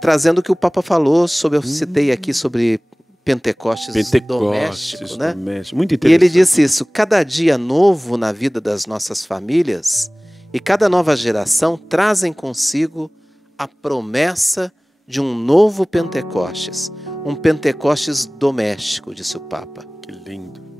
trazendo o que o Papa falou sobre, eu citei aqui sobre Pentecostes, Pentecostes, doméstico, né? doméstico. Muito E interessante. ele disse isso: cada dia novo na vida das nossas famílias e cada nova geração trazem consigo a promessa de um novo Pentecostes, um Pentecostes doméstico, disse o Papa. Que lindo.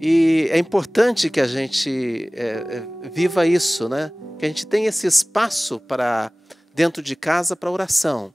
E é importante que a gente é, é, viva isso, né? Que a gente tenha esse espaço para dentro de casa para oração,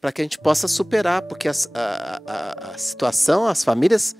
para que a gente possa superar, porque as- a, a- a situação, as famílias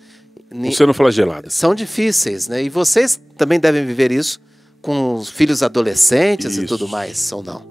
ni- Você não flagelada. são difíceis, né? E vocês também devem viver isso com os filhos adolescentes e Isso. tudo mais, ou não?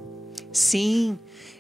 Sim,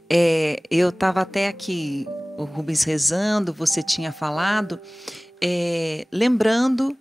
é, eu estava até aqui, o Rubens rezando, você tinha falado, é, lembrando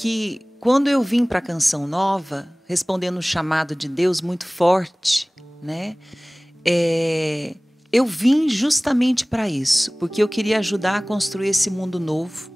que quando eu vim para a Canção Nova, respondendo um chamado de Deus muito forte, né? é, eu vim justamente para isso, porque eu queria ajudar a construir esse mundo novo.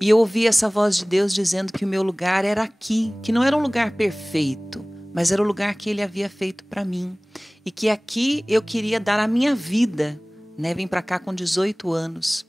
E eu ouvi essa voz de Deus dizendo que o meu lugar era aqui, que não era um lugar perfeito, mas era o lugar que Ele havia feito para mim. E que aqui eu queria dar a minha vida. Né? Vim para cá com 18 anos.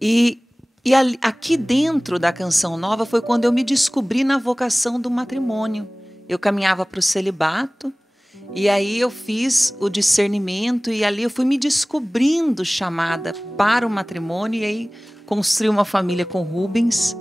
E, e ali- aqui dentro da Canção Nova foi quando eu me descobri na vocação do matrimônio. Eu caminhava para o celibato, e aí eu fiz o discernimento, e ali eu fui me descobrindo chamada para o matrimônio, e aí construí uma família com Rubens.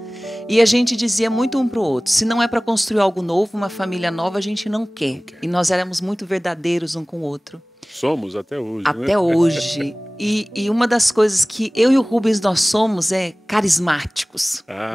E a gente dizia muito um para o outro: se não é para construir algo novo, uma família nova, a gente não quer. E nós éramos muito verdadeiros um com o outro. Somos até hoje. né? Até hoje. E, e uma das coisas que eu e o Rubens nós somos é carismáticos. Ah,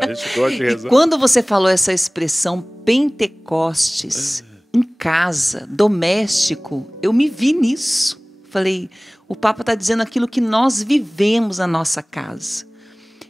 a gente gosta de E rezar. quando você falou essa expressão Pentecostes em casa, doméstico, eu me vi nisso. Falei, o Papa está dizendo aquilo que nós vivemos na nossa casa.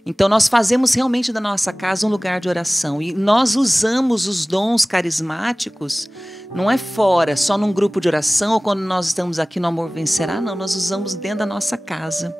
Então nós fazemos realmente da nossa casa um lugar de oração e nós usamos os dons carismáticos não é fora, só num grupo de oração ou quando nós estamos aqui no Amor Vencerá, não, nós usamos dentro da nossa casa.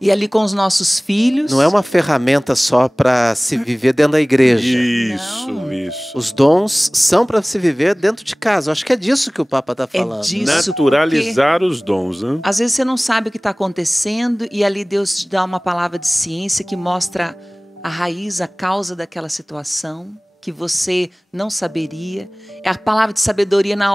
E ali com os nossos filhos. Não é uma ferramenta só para se viver dentro da igreja. Isso, Não. isso. Os dons são para se viver dentro de casa. Eu acho que é disso que o Papa está falando. disso. Naturalizar os dons, né? Às vezes você não sabe o que está acontecendo e ali Deus te dá uma palavra de ciência que mostra a raiz, a causa daquela situação que você não saberia. É a palavra de sabedoria na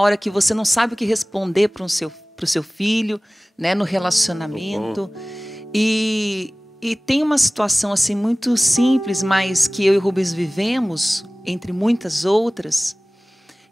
hora que você não sabe o que responder para o seu, pro seu filho, né, no relacionamento. E, e tem uma situação assim muito simples, mas que eu e o Rubens vivemos, entre muitas outras,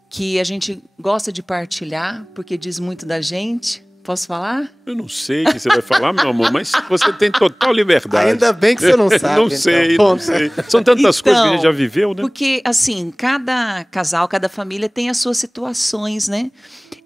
que a gente gosta de partilhar, porque diz muito da gente. Posso falar? Eu não sei o que você vai falar, meu amor, mas você tem total liberdade. Ainda bem que você não sabe, não então. sei, não Ponto. sei. São tantas coisas que a gente já viveu, né? Porque, assim, cada casal, cada família tem as suas situações, né?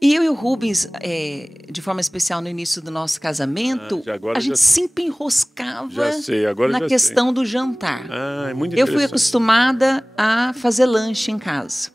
E eu e o Rubens, é, de forma especial no início do nosso casamento, Ah, a gente sei. sempre enroscava sei, na questão do jantar. Ah, é muito Eu fui acostumada a fazer lanche em casa.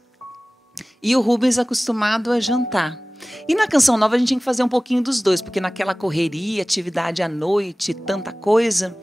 E o Rubens acostumado a jantar. E na canção nova a gente tinha que fazer um pouquinho dos dois, porque naquela correria, atividade à noite, tanta coisa.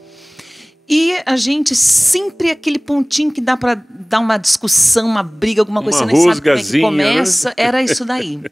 E a gente sempre aquele pontinho que dá para dar uma discussão, uma briga, alguma coisa, Uma você nem sabe como é que né? começa. Era isso daí.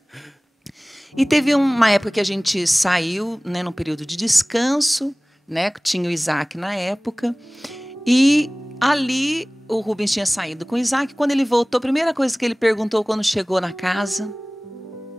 E teve uma época que a gente saiu, né, num período de descanso, né, tinha o Isaac na época, e ali o Rubens tinha saído com o Isaac. Quando ele voltou, a primeira coisa que ele perguntou quando chegou na casa,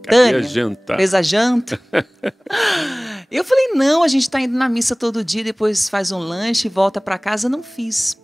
Cadê a Tânia, jantar? fez a janta? Eu falei, não, a gente está indo na missa todo dia, depois faz um lanche e volta para casa. Não fiz.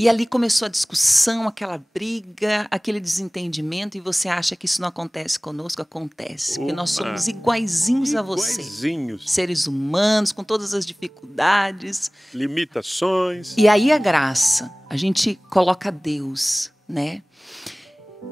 E ali começou a discussão, aquela briga, aquele desentendimento, e você acha que isso não acontece conosco? Acontece, porque nós Opa. somos iguaizinhos a você. Iguaizinhos. Seres humanos, com todas as dificuldades. Limitações. E aí a graça, a gente coloca Deus, né?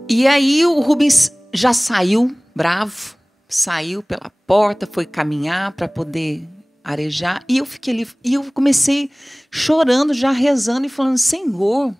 E aí o Rubens já saiu bravo, saiu pela porta, foi caminhar para poder arejar, e eu fiquei ali, e eu comecei chorando, já rezando e falando: Senhor,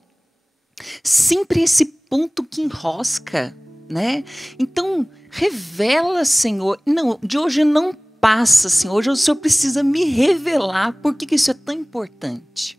sempre esse ponto que enrosca, né? Então, revela, Senhor. Não, de hoje não passa, Senhor. Hoje o Senhor precisa me revelar por que, que isso é tão importante.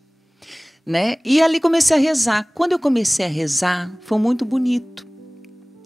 Né? E ali comecei a rezar. Quando eu comecei a rezar, foi muito bonito.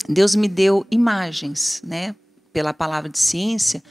Deus me deu imagens, né? Pela palavra de ciência,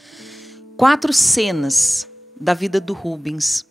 quatro cenas da vida do Rubens.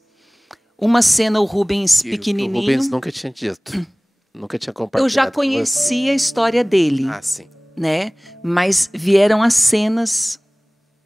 Uma cena, o Rubens E o pequenininho. Rubens nunca tinha dito. nunca tinha compartilhado. Eu já conhecia a história dele, Ah, sim. né? Mas vieram as cenas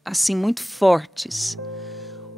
assim muito fortes.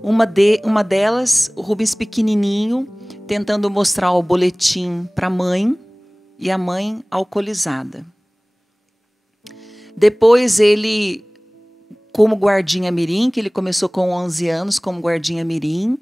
Uma de uma delas, o Rubens pequenininho tentando mostrar o boletim para a mãe e a mãe alcoolizada. Depois ele como guardinha mirim, que ele começou com 11 anos como guardinha mirim,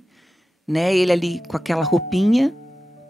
né? Ele ali com aquela roupinha,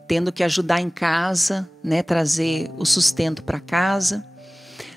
tendo que ajudar em casa, né, trazer o sustento para casa.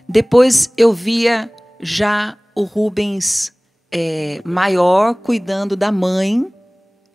Depois eu via já o Rubens é, maior cuidando da mãe,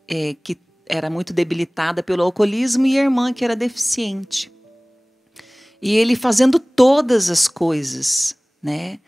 é, que era muito debilitada pelo alcoolismo, e a irmã que era deficiente. E ele fazendo todas as coisas, né?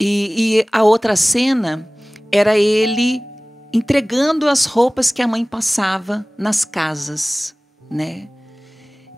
E, e a outra cena era ele entregando as roupas que a mãe passava nas casas, né?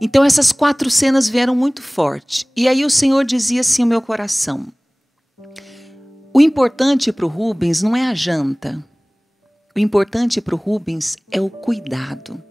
Então essas quatro cenas vieram muito forte. E aí o Senhor dizia assim ao meu coração: o importante para o Rubens não é a janta. O importante para o Rubens é o cuidado.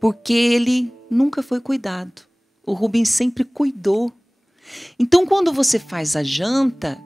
Porque ele nunca foi cuidado. O Rubens sempre cuidou. Então, quando você faz a janta,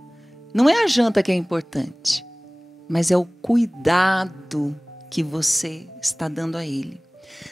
não é a janta que é importante, mas é o cuidado que você está dando a ele.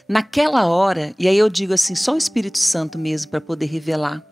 Naquela hora, e aí eu digo assim, só o Espírito Santo mesmo para poder revelar,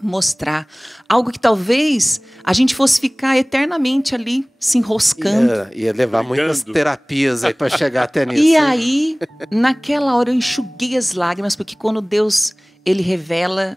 mostrar algo que talvez a gente fosse ficar eternamente ali se enroscando. Ia, ia levar muitas terapias aí para chegar até nisso. E aí, naquela hora eu enxuguei as lágrimas, porque quando Deus ele revela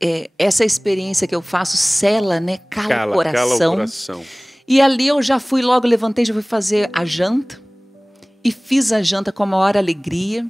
é, essa experiência que eu faço, cela, né? Cala, Cala, o coração. cala o coração. E ali eu já fui, logo levantei, já fui fazer a janta. E fiz a janta com a maior alegria.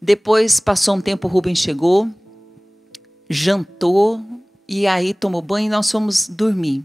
Depois passou um tempo, o Rubens chegou, jantou, e aí tomou banho e nós fomos dormir.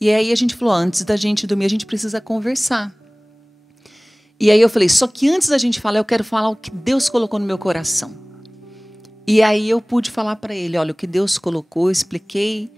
E aí a gente falou: antes da gente dormir, a gente precisa conversar. E aí eu falei: só que antes da gente falar, eu quero falar o que Deus colocou no meu coração. E aí eu pude falar para ele: olha, o que Deus colocou, eu expliquei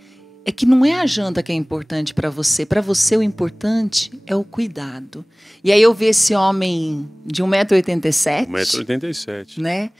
é que não é a janta que é importante para você. Para você, o importante é o cuidado. E aí eu vi esse homem de 1,87m, 1,87m. né?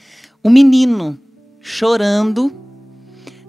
Um menino chorando,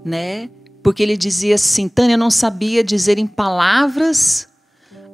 né? Porque ele dizia assim: Tânia, eu não sabia dizer em palavras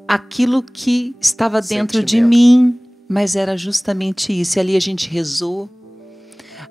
aquilo que estava dentro de Sentimento. mim, mas era justamente isso. E ali a gente rezou.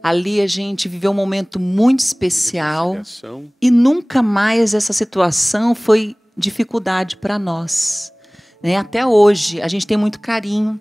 Ali a gente viveu um momento muito especial. E nunca mais essa situação foi dificuldade para nós. Né? Até hoje, a gente tem muito carinho.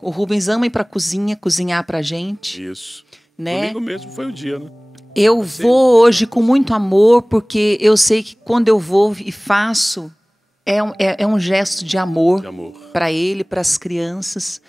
O Rubens ama ir para a cozinha, cozinhar para a gente. Isso. Né? Domingo mesmo foi o dia, né? Eu vou hoje com muito amor, porque eu sei que quando eu vou e faço, é um, é, é um gesto de amor De amor. para ele, para as crianças.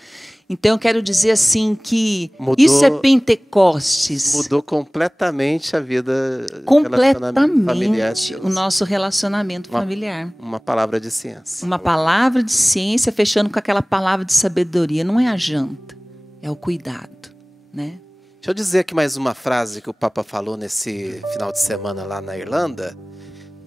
Então eu quero dizer assim que Mudou- isso é Pentecostes. Mudou completamente a vida familiar Completamente Deus. o nosso relacionamento Uma- familiar. Uma palavra de ciência. Uma palavra de ciência fechando com aquela palavra de sabedoria. Não é a janta, é o cuidado, né? Deixa eu dizer aqui mais uma frase que o Papa falou nesse final de semana lá na Irlanda.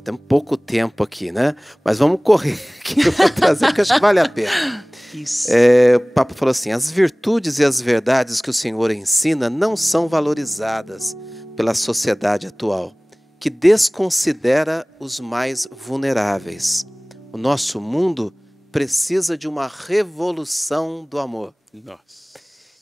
Temos pouco tempo aqui, né? Mas vamos correr aqui. Eu vou trazer porque acho que vale a pena. Isso. É, o Papa falou assim: as virtudes e as verdades que o Senhor ensina não são valorizadas pela sociedade atual, que desconsidera os mais vulneráveis. O nosso mundo precisa de uma revolução do amor. Nossa.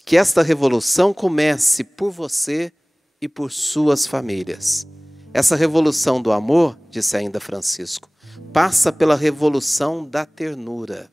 Que esta revolução comece por você e por suas famílias. Essa revolução do amor, disse ainda Francisco, passa pela revolução da ternura.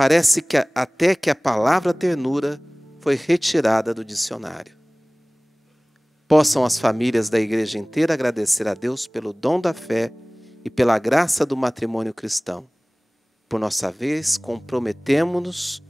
Parece que até que a palavra ternura foi retirada do dicionário. Possam as famílias da igreja inteira agradecer a Deus pelo dom da fé e pela graça do matrimônio cristão. Por nossa vez, comprometemos-nos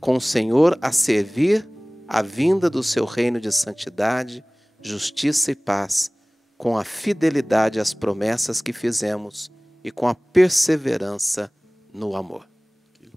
com o Senhor a servir a vinda do seu reino de santidade, justiça e paz, com a fidelidade às promessas que fizemos e com a perseverança no amor.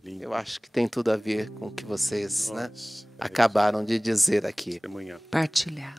Lindo. Eu acho que tem tudo a ver com o que vocês né, Nossa. acabaram de dizer aqui. Testemunhar. Partilhar.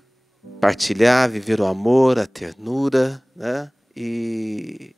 Partilhar, viver o amor, a ternura, né? E,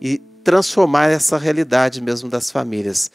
e transformar essa realidade mesmo das famílias.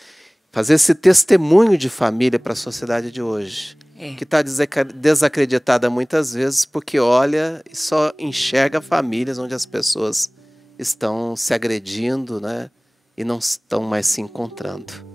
Fazer esse testemunho de família para a sociedade de hoje. É. que está desacreditada muitas vezes porque olha e só enxerga famílias onde as pessoas estão se agredindo, né? E não estão mais se encontrando.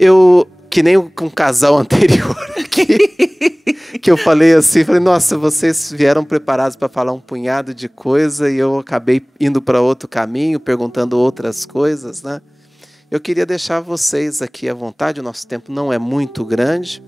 Eu, que nem com o casal anterior aqui, que eu falei assim, falei, nossa, vocês vieram preparados para falar um punhado de coisa e eu acabei indo para outro caminho, perguntando outras coisas, né? Eu queria deixar vocês aqui à vontade, o nosso tempo não é muito grande,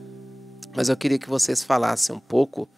mas eu queria que vocês falassem um pouco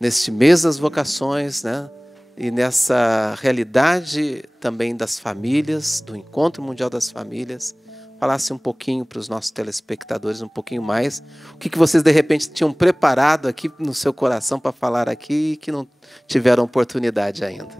neste mês das vocações, né? E nessa realidade também das famílias, do Encontro Mundial das Famílias, falasse um pouquinho para os nossos telespectadores, um pouquinho mais, o que, que vocês de repente tinham preparado aqui no seu coração para falar aqui e que não tiveram oportunidade ainda.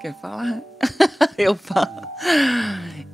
Quer falar? Eu falo.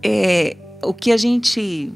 É, o que a gente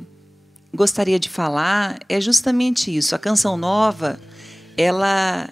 gostaria de falar é justamente isso. A canção nova, ela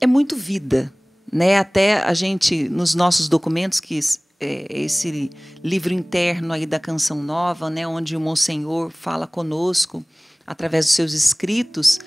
é muito vida, né? Até a gente nos nossos documentos que é, esse livro interno aí da canção nova, né, onde o Monsenhor fala conosco através dos seus escritos,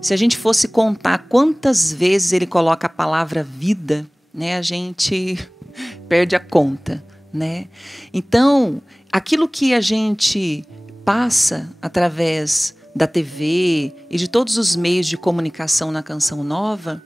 se a gente fosse contar quantas vezes ele coloca a palavra vida, né, a gente perde a conta, né? Então, aquilo que a gente passa através da TV e de todos os meios de comunicação na Canção Nova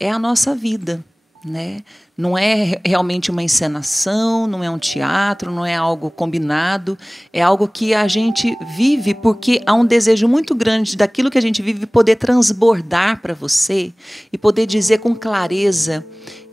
é a nossa vida, né? Não é realmente uma encenação, não é um teatro, não é algo combinado, é algo que a gente vive porque há um desejo muito grande daquilo que a gente vive poder transbordar para você e poder dizer com clareza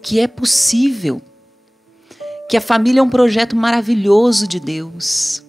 que é possível, que a família é um projeto maravilhoso de Deus,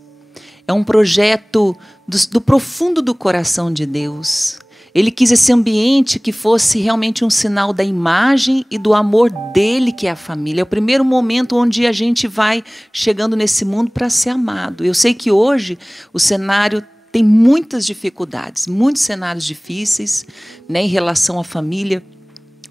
é um projeto do, do, profundo do coração de Deus. Ele quis esse ambiente que fosse realmente um sinal da imagem e do amor dele, que é a família. É o primeiro momento onde a gente vai chegando nesse mundo para ser amado. Eu sei que hoje o cenário tem muitas dificuldades, muitos cenários difíceis né, em relação à família,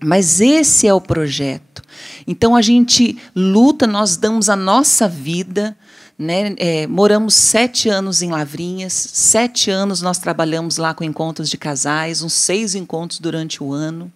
mas esse é o projeto. Então a gente luta, nós damos a nossa vida. Né? É, moramos sete anos em Lavrinhas, sete anos nós trabalhamos lá com encontros de casais, uns seis encontros durante o ano.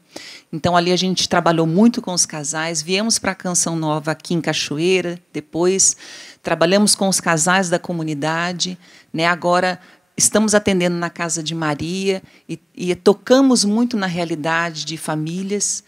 Então ali a gente trabalhou muito com os casais, viemos para a Canção Nova aqui em Cachoeira, depois trabalhamos com os casais da comunidade, né? agora estamos atendendo na Casa de Maria e, e tocamos muito na realidade de famílias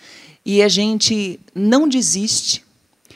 e a gente não desiste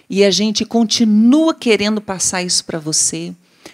e a gente continua querendo passar isso para você,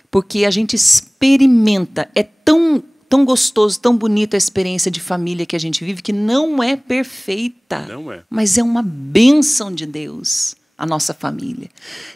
porque a gente experimenta, é tão tão gostoso, tão bonita a experiência de família que a gente vive que não é perfeita. Não é. Mas é uma bênção de Deus. a nossa família,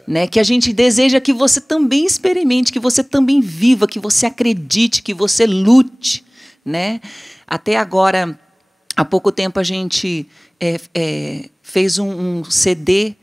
né? Que a gente deseja que você também experimente, que você também viva, que você acredite, que você lute, né? Até agora, há pouco tempo a gente é, é, fez um, um CD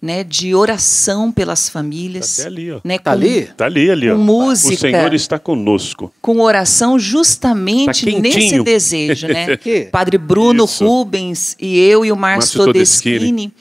né, de oração pelas famílias. Tá ali, ó. Né, Tá com- ali? Tá ali, ali, ó. Música. O Senhor está conosco. com oração justamente Tá nesse desejo, né? Padre Bruno Isso. Rubens e eu e o Márcio Márcio Todeschini. Todeschini.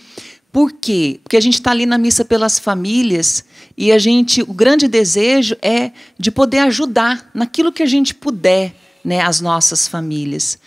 Por quê? Porque a gente está ali na missa pelas famílias e a gente, o grande desejo é de poder ajudar naquilo que a gente puder, né, as nossas famílias.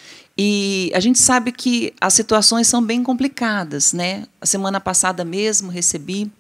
E a gente sabe que as situações são bem complicadas, né? A semana passada mesmo recebi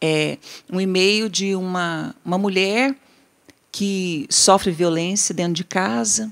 é, um e-mail de uma, uma mulher que sofre violência dentro de casa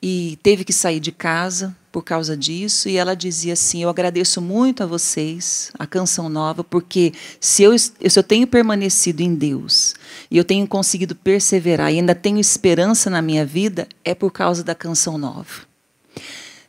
e teve que sair de casa por causa disso. E ela dizia assim: Eu agradeço muito a vocês, a Canção Nova, porque se eu, se eu tenho permanecido em Deus e eu tenho conseguido perseverar e ainda tenho esperança na minha vida, é por causa da Canção Nova.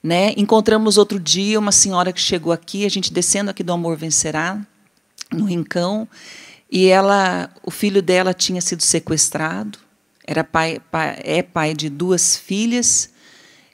Né? Encontramos outro dia uma senhora que chegou aqui, a gente descendo aqui do Amor Vencerá, no Rincão, e ela, o filho dela tinha sido sequestrado, era pai, pai- é pai de duas filhas.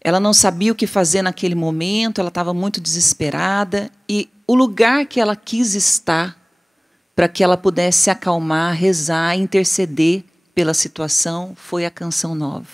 Ela não sabia o que fazer naquele momento, ela estava muito desesperada e o lugar que ela quis estar para que ela pudesse se acalmar, rezar, interceder pela situação foi a canção nova.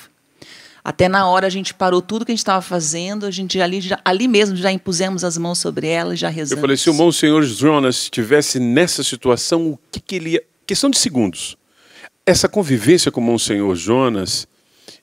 Até na hora a gente parou tudo que a gente estava fazendo, a gente ali, já- ali mesmo já impusemos as mãos sobre ela e já rezamos. Eu falei, se o Monsenhor Jonas estivesse nessa situação, o que, que ele ia. Questão de segundos. Essa convivência com o Monsenhor Jonas,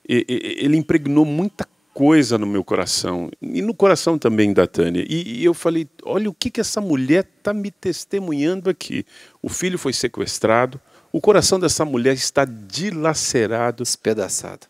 ele impregnou muita coisa no meu coração. E no coração também da Tânia. E, e eu falei: olha o que, que essa mulher está me testemunhando aqui. O filho foi sequestrado, o coração dessa mulher está dilacerado. Despedaçado.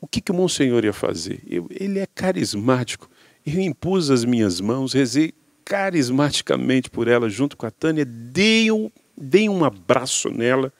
O que, que o Monsenhor ia fazer? Eu- ele é carismático. Eu impus as minhas mãos, rezei carismaticamente por ela, junto com a Tânia, dei um, dei um abraço nela.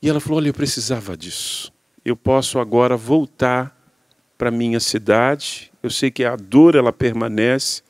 E ela falou: Olha, eu precisava disso. Eu posso agora voltar para minha cidade. Eu sei que a dor ela permanece,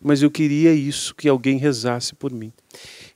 mas eu queria isso, que alguém rezasse por mim.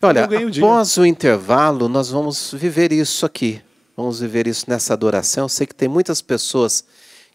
Olha, após o intervalo, nós vamos viver isso aqui. Vamos viver isso nessa adoração. Eu sei que tem muitas pessoas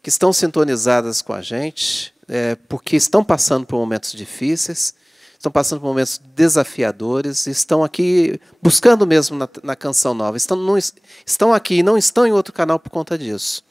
que estão sintonizadas com a gente, é, porque estão passando por momentos difíceis, estão passando por momentos desafiadores, estão aqui buscando mesmo na, na canção nova. Estão, não, es- estão aqui e não estão em outro canal por conta disso.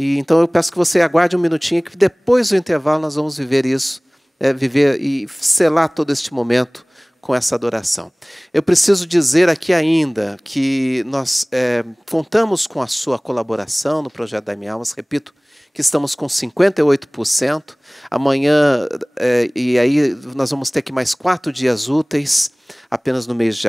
E, então eu peço que você aguarde um minutinho, que depois do intervalo nós vamos viver isso, é, viver e selar todo este momento com essa adoração. Eu preciso dizer aqui ainda que nós é, contamos com a sua colaboração no projeto da Minha Almas, repito, que estamos com 58%. Amanhã, é, e aí nós vamos ter aqui mais quatro dias úteis, apenas no mês de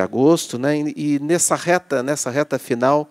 agosto, né? e, e nessa reta, nessa reta final,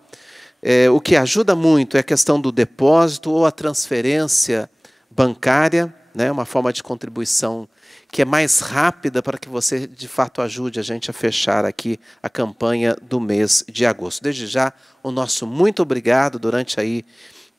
é, o que ajuda muito é a questão do depósito ou a transferência bancária, né, uma forma de contribuição que é mais rápida para que você, de fato, ajude a gente a fechar aqui a campanha do mês de agosto. Desde já, o nosso muito obrigado durante aí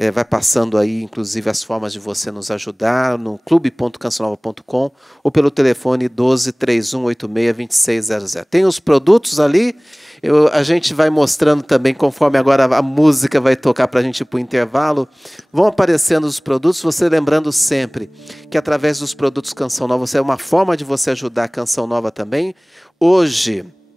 é, vai passando aí, inclusive, as formas de você nos ajudar no clube.cancionova.com ou pelo telefone 12 3186 2600. Tem os produtos ali, eu- a gente vai mostrando também, conforme agora a música vai tocar para a gente ir para o intervalo, vão aparecendo os produtos, você lembrando sempre que através dos produtos Canção Nova, você é uma forma de você ajudar a Canção Nova também. Hoje,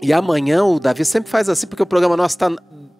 e amanhã o Davi sempre faz assim, porque o programa nosso está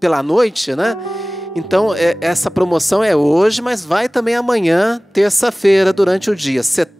pela noite, né? Então, é- essa promoção é hoje, mas vai também amanhã, terça-feira, durante o dia. Set-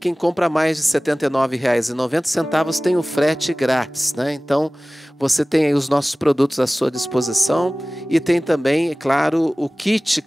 Quem compra mais de R$ 79,90 tem o frete grátis, né? Então, você tem os nossos produtos à sua disposição e tem também, é claro, o kit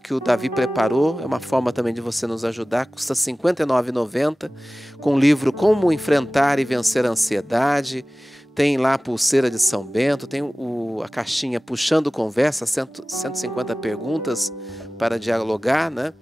que o Davi preparou. É uma forma também de você nos ajudar. Custa R$ 59,90 com o livro Como Enfrentar e Vencer a Ansiedade. Tem lá a pulseira de São Bento, tem o- a caixinha Puxando Conversa, cento- 150 perguntas para dialogar, né?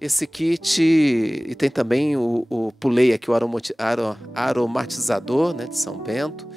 Esse kit, e tem também o, o Pulei aqui, o aromati- aro- aromatizador né, de São Bento.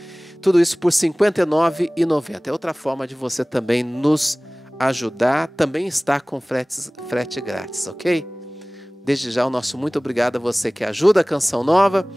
Tudo isso por R$ 59,90. É outra forma de você também nos ajudar. Também está com fretes, frete grátis, ok? Desde já, o nosso muito obrigado a você que ajuda a Canção Nova.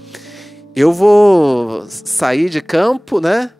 Eu vou sair de campo, né?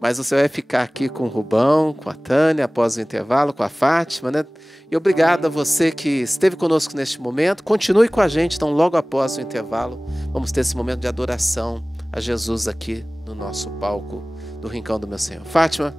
Mas você vai ficar aqui com o Rubão, com a Tânia, após o intervalo, com a Fátima, né? E obrigado a você que esteve conosco neste momento. Continue com a gente, então, logo após o intervalo, vamos ter esse momento de adoração a Jesus aqui no nosso palco do Rincão do Meu Senhor. Fátima,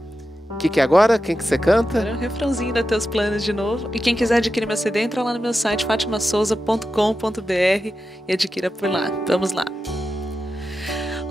o que, que é agora? Quem que você canta? Agora é o refrãozinho da Teus Planos de novo. E quem quiser adquirir meu CD, entra lá no meu site fatimasouza.com.br e adquira por lá. Vamos lá.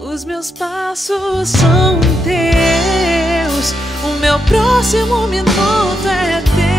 Os meus passos são teus, o meu próximo minuto é teu.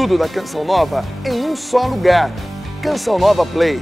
Tudo da Canção Nova em um só lugar. Canção Nova Play.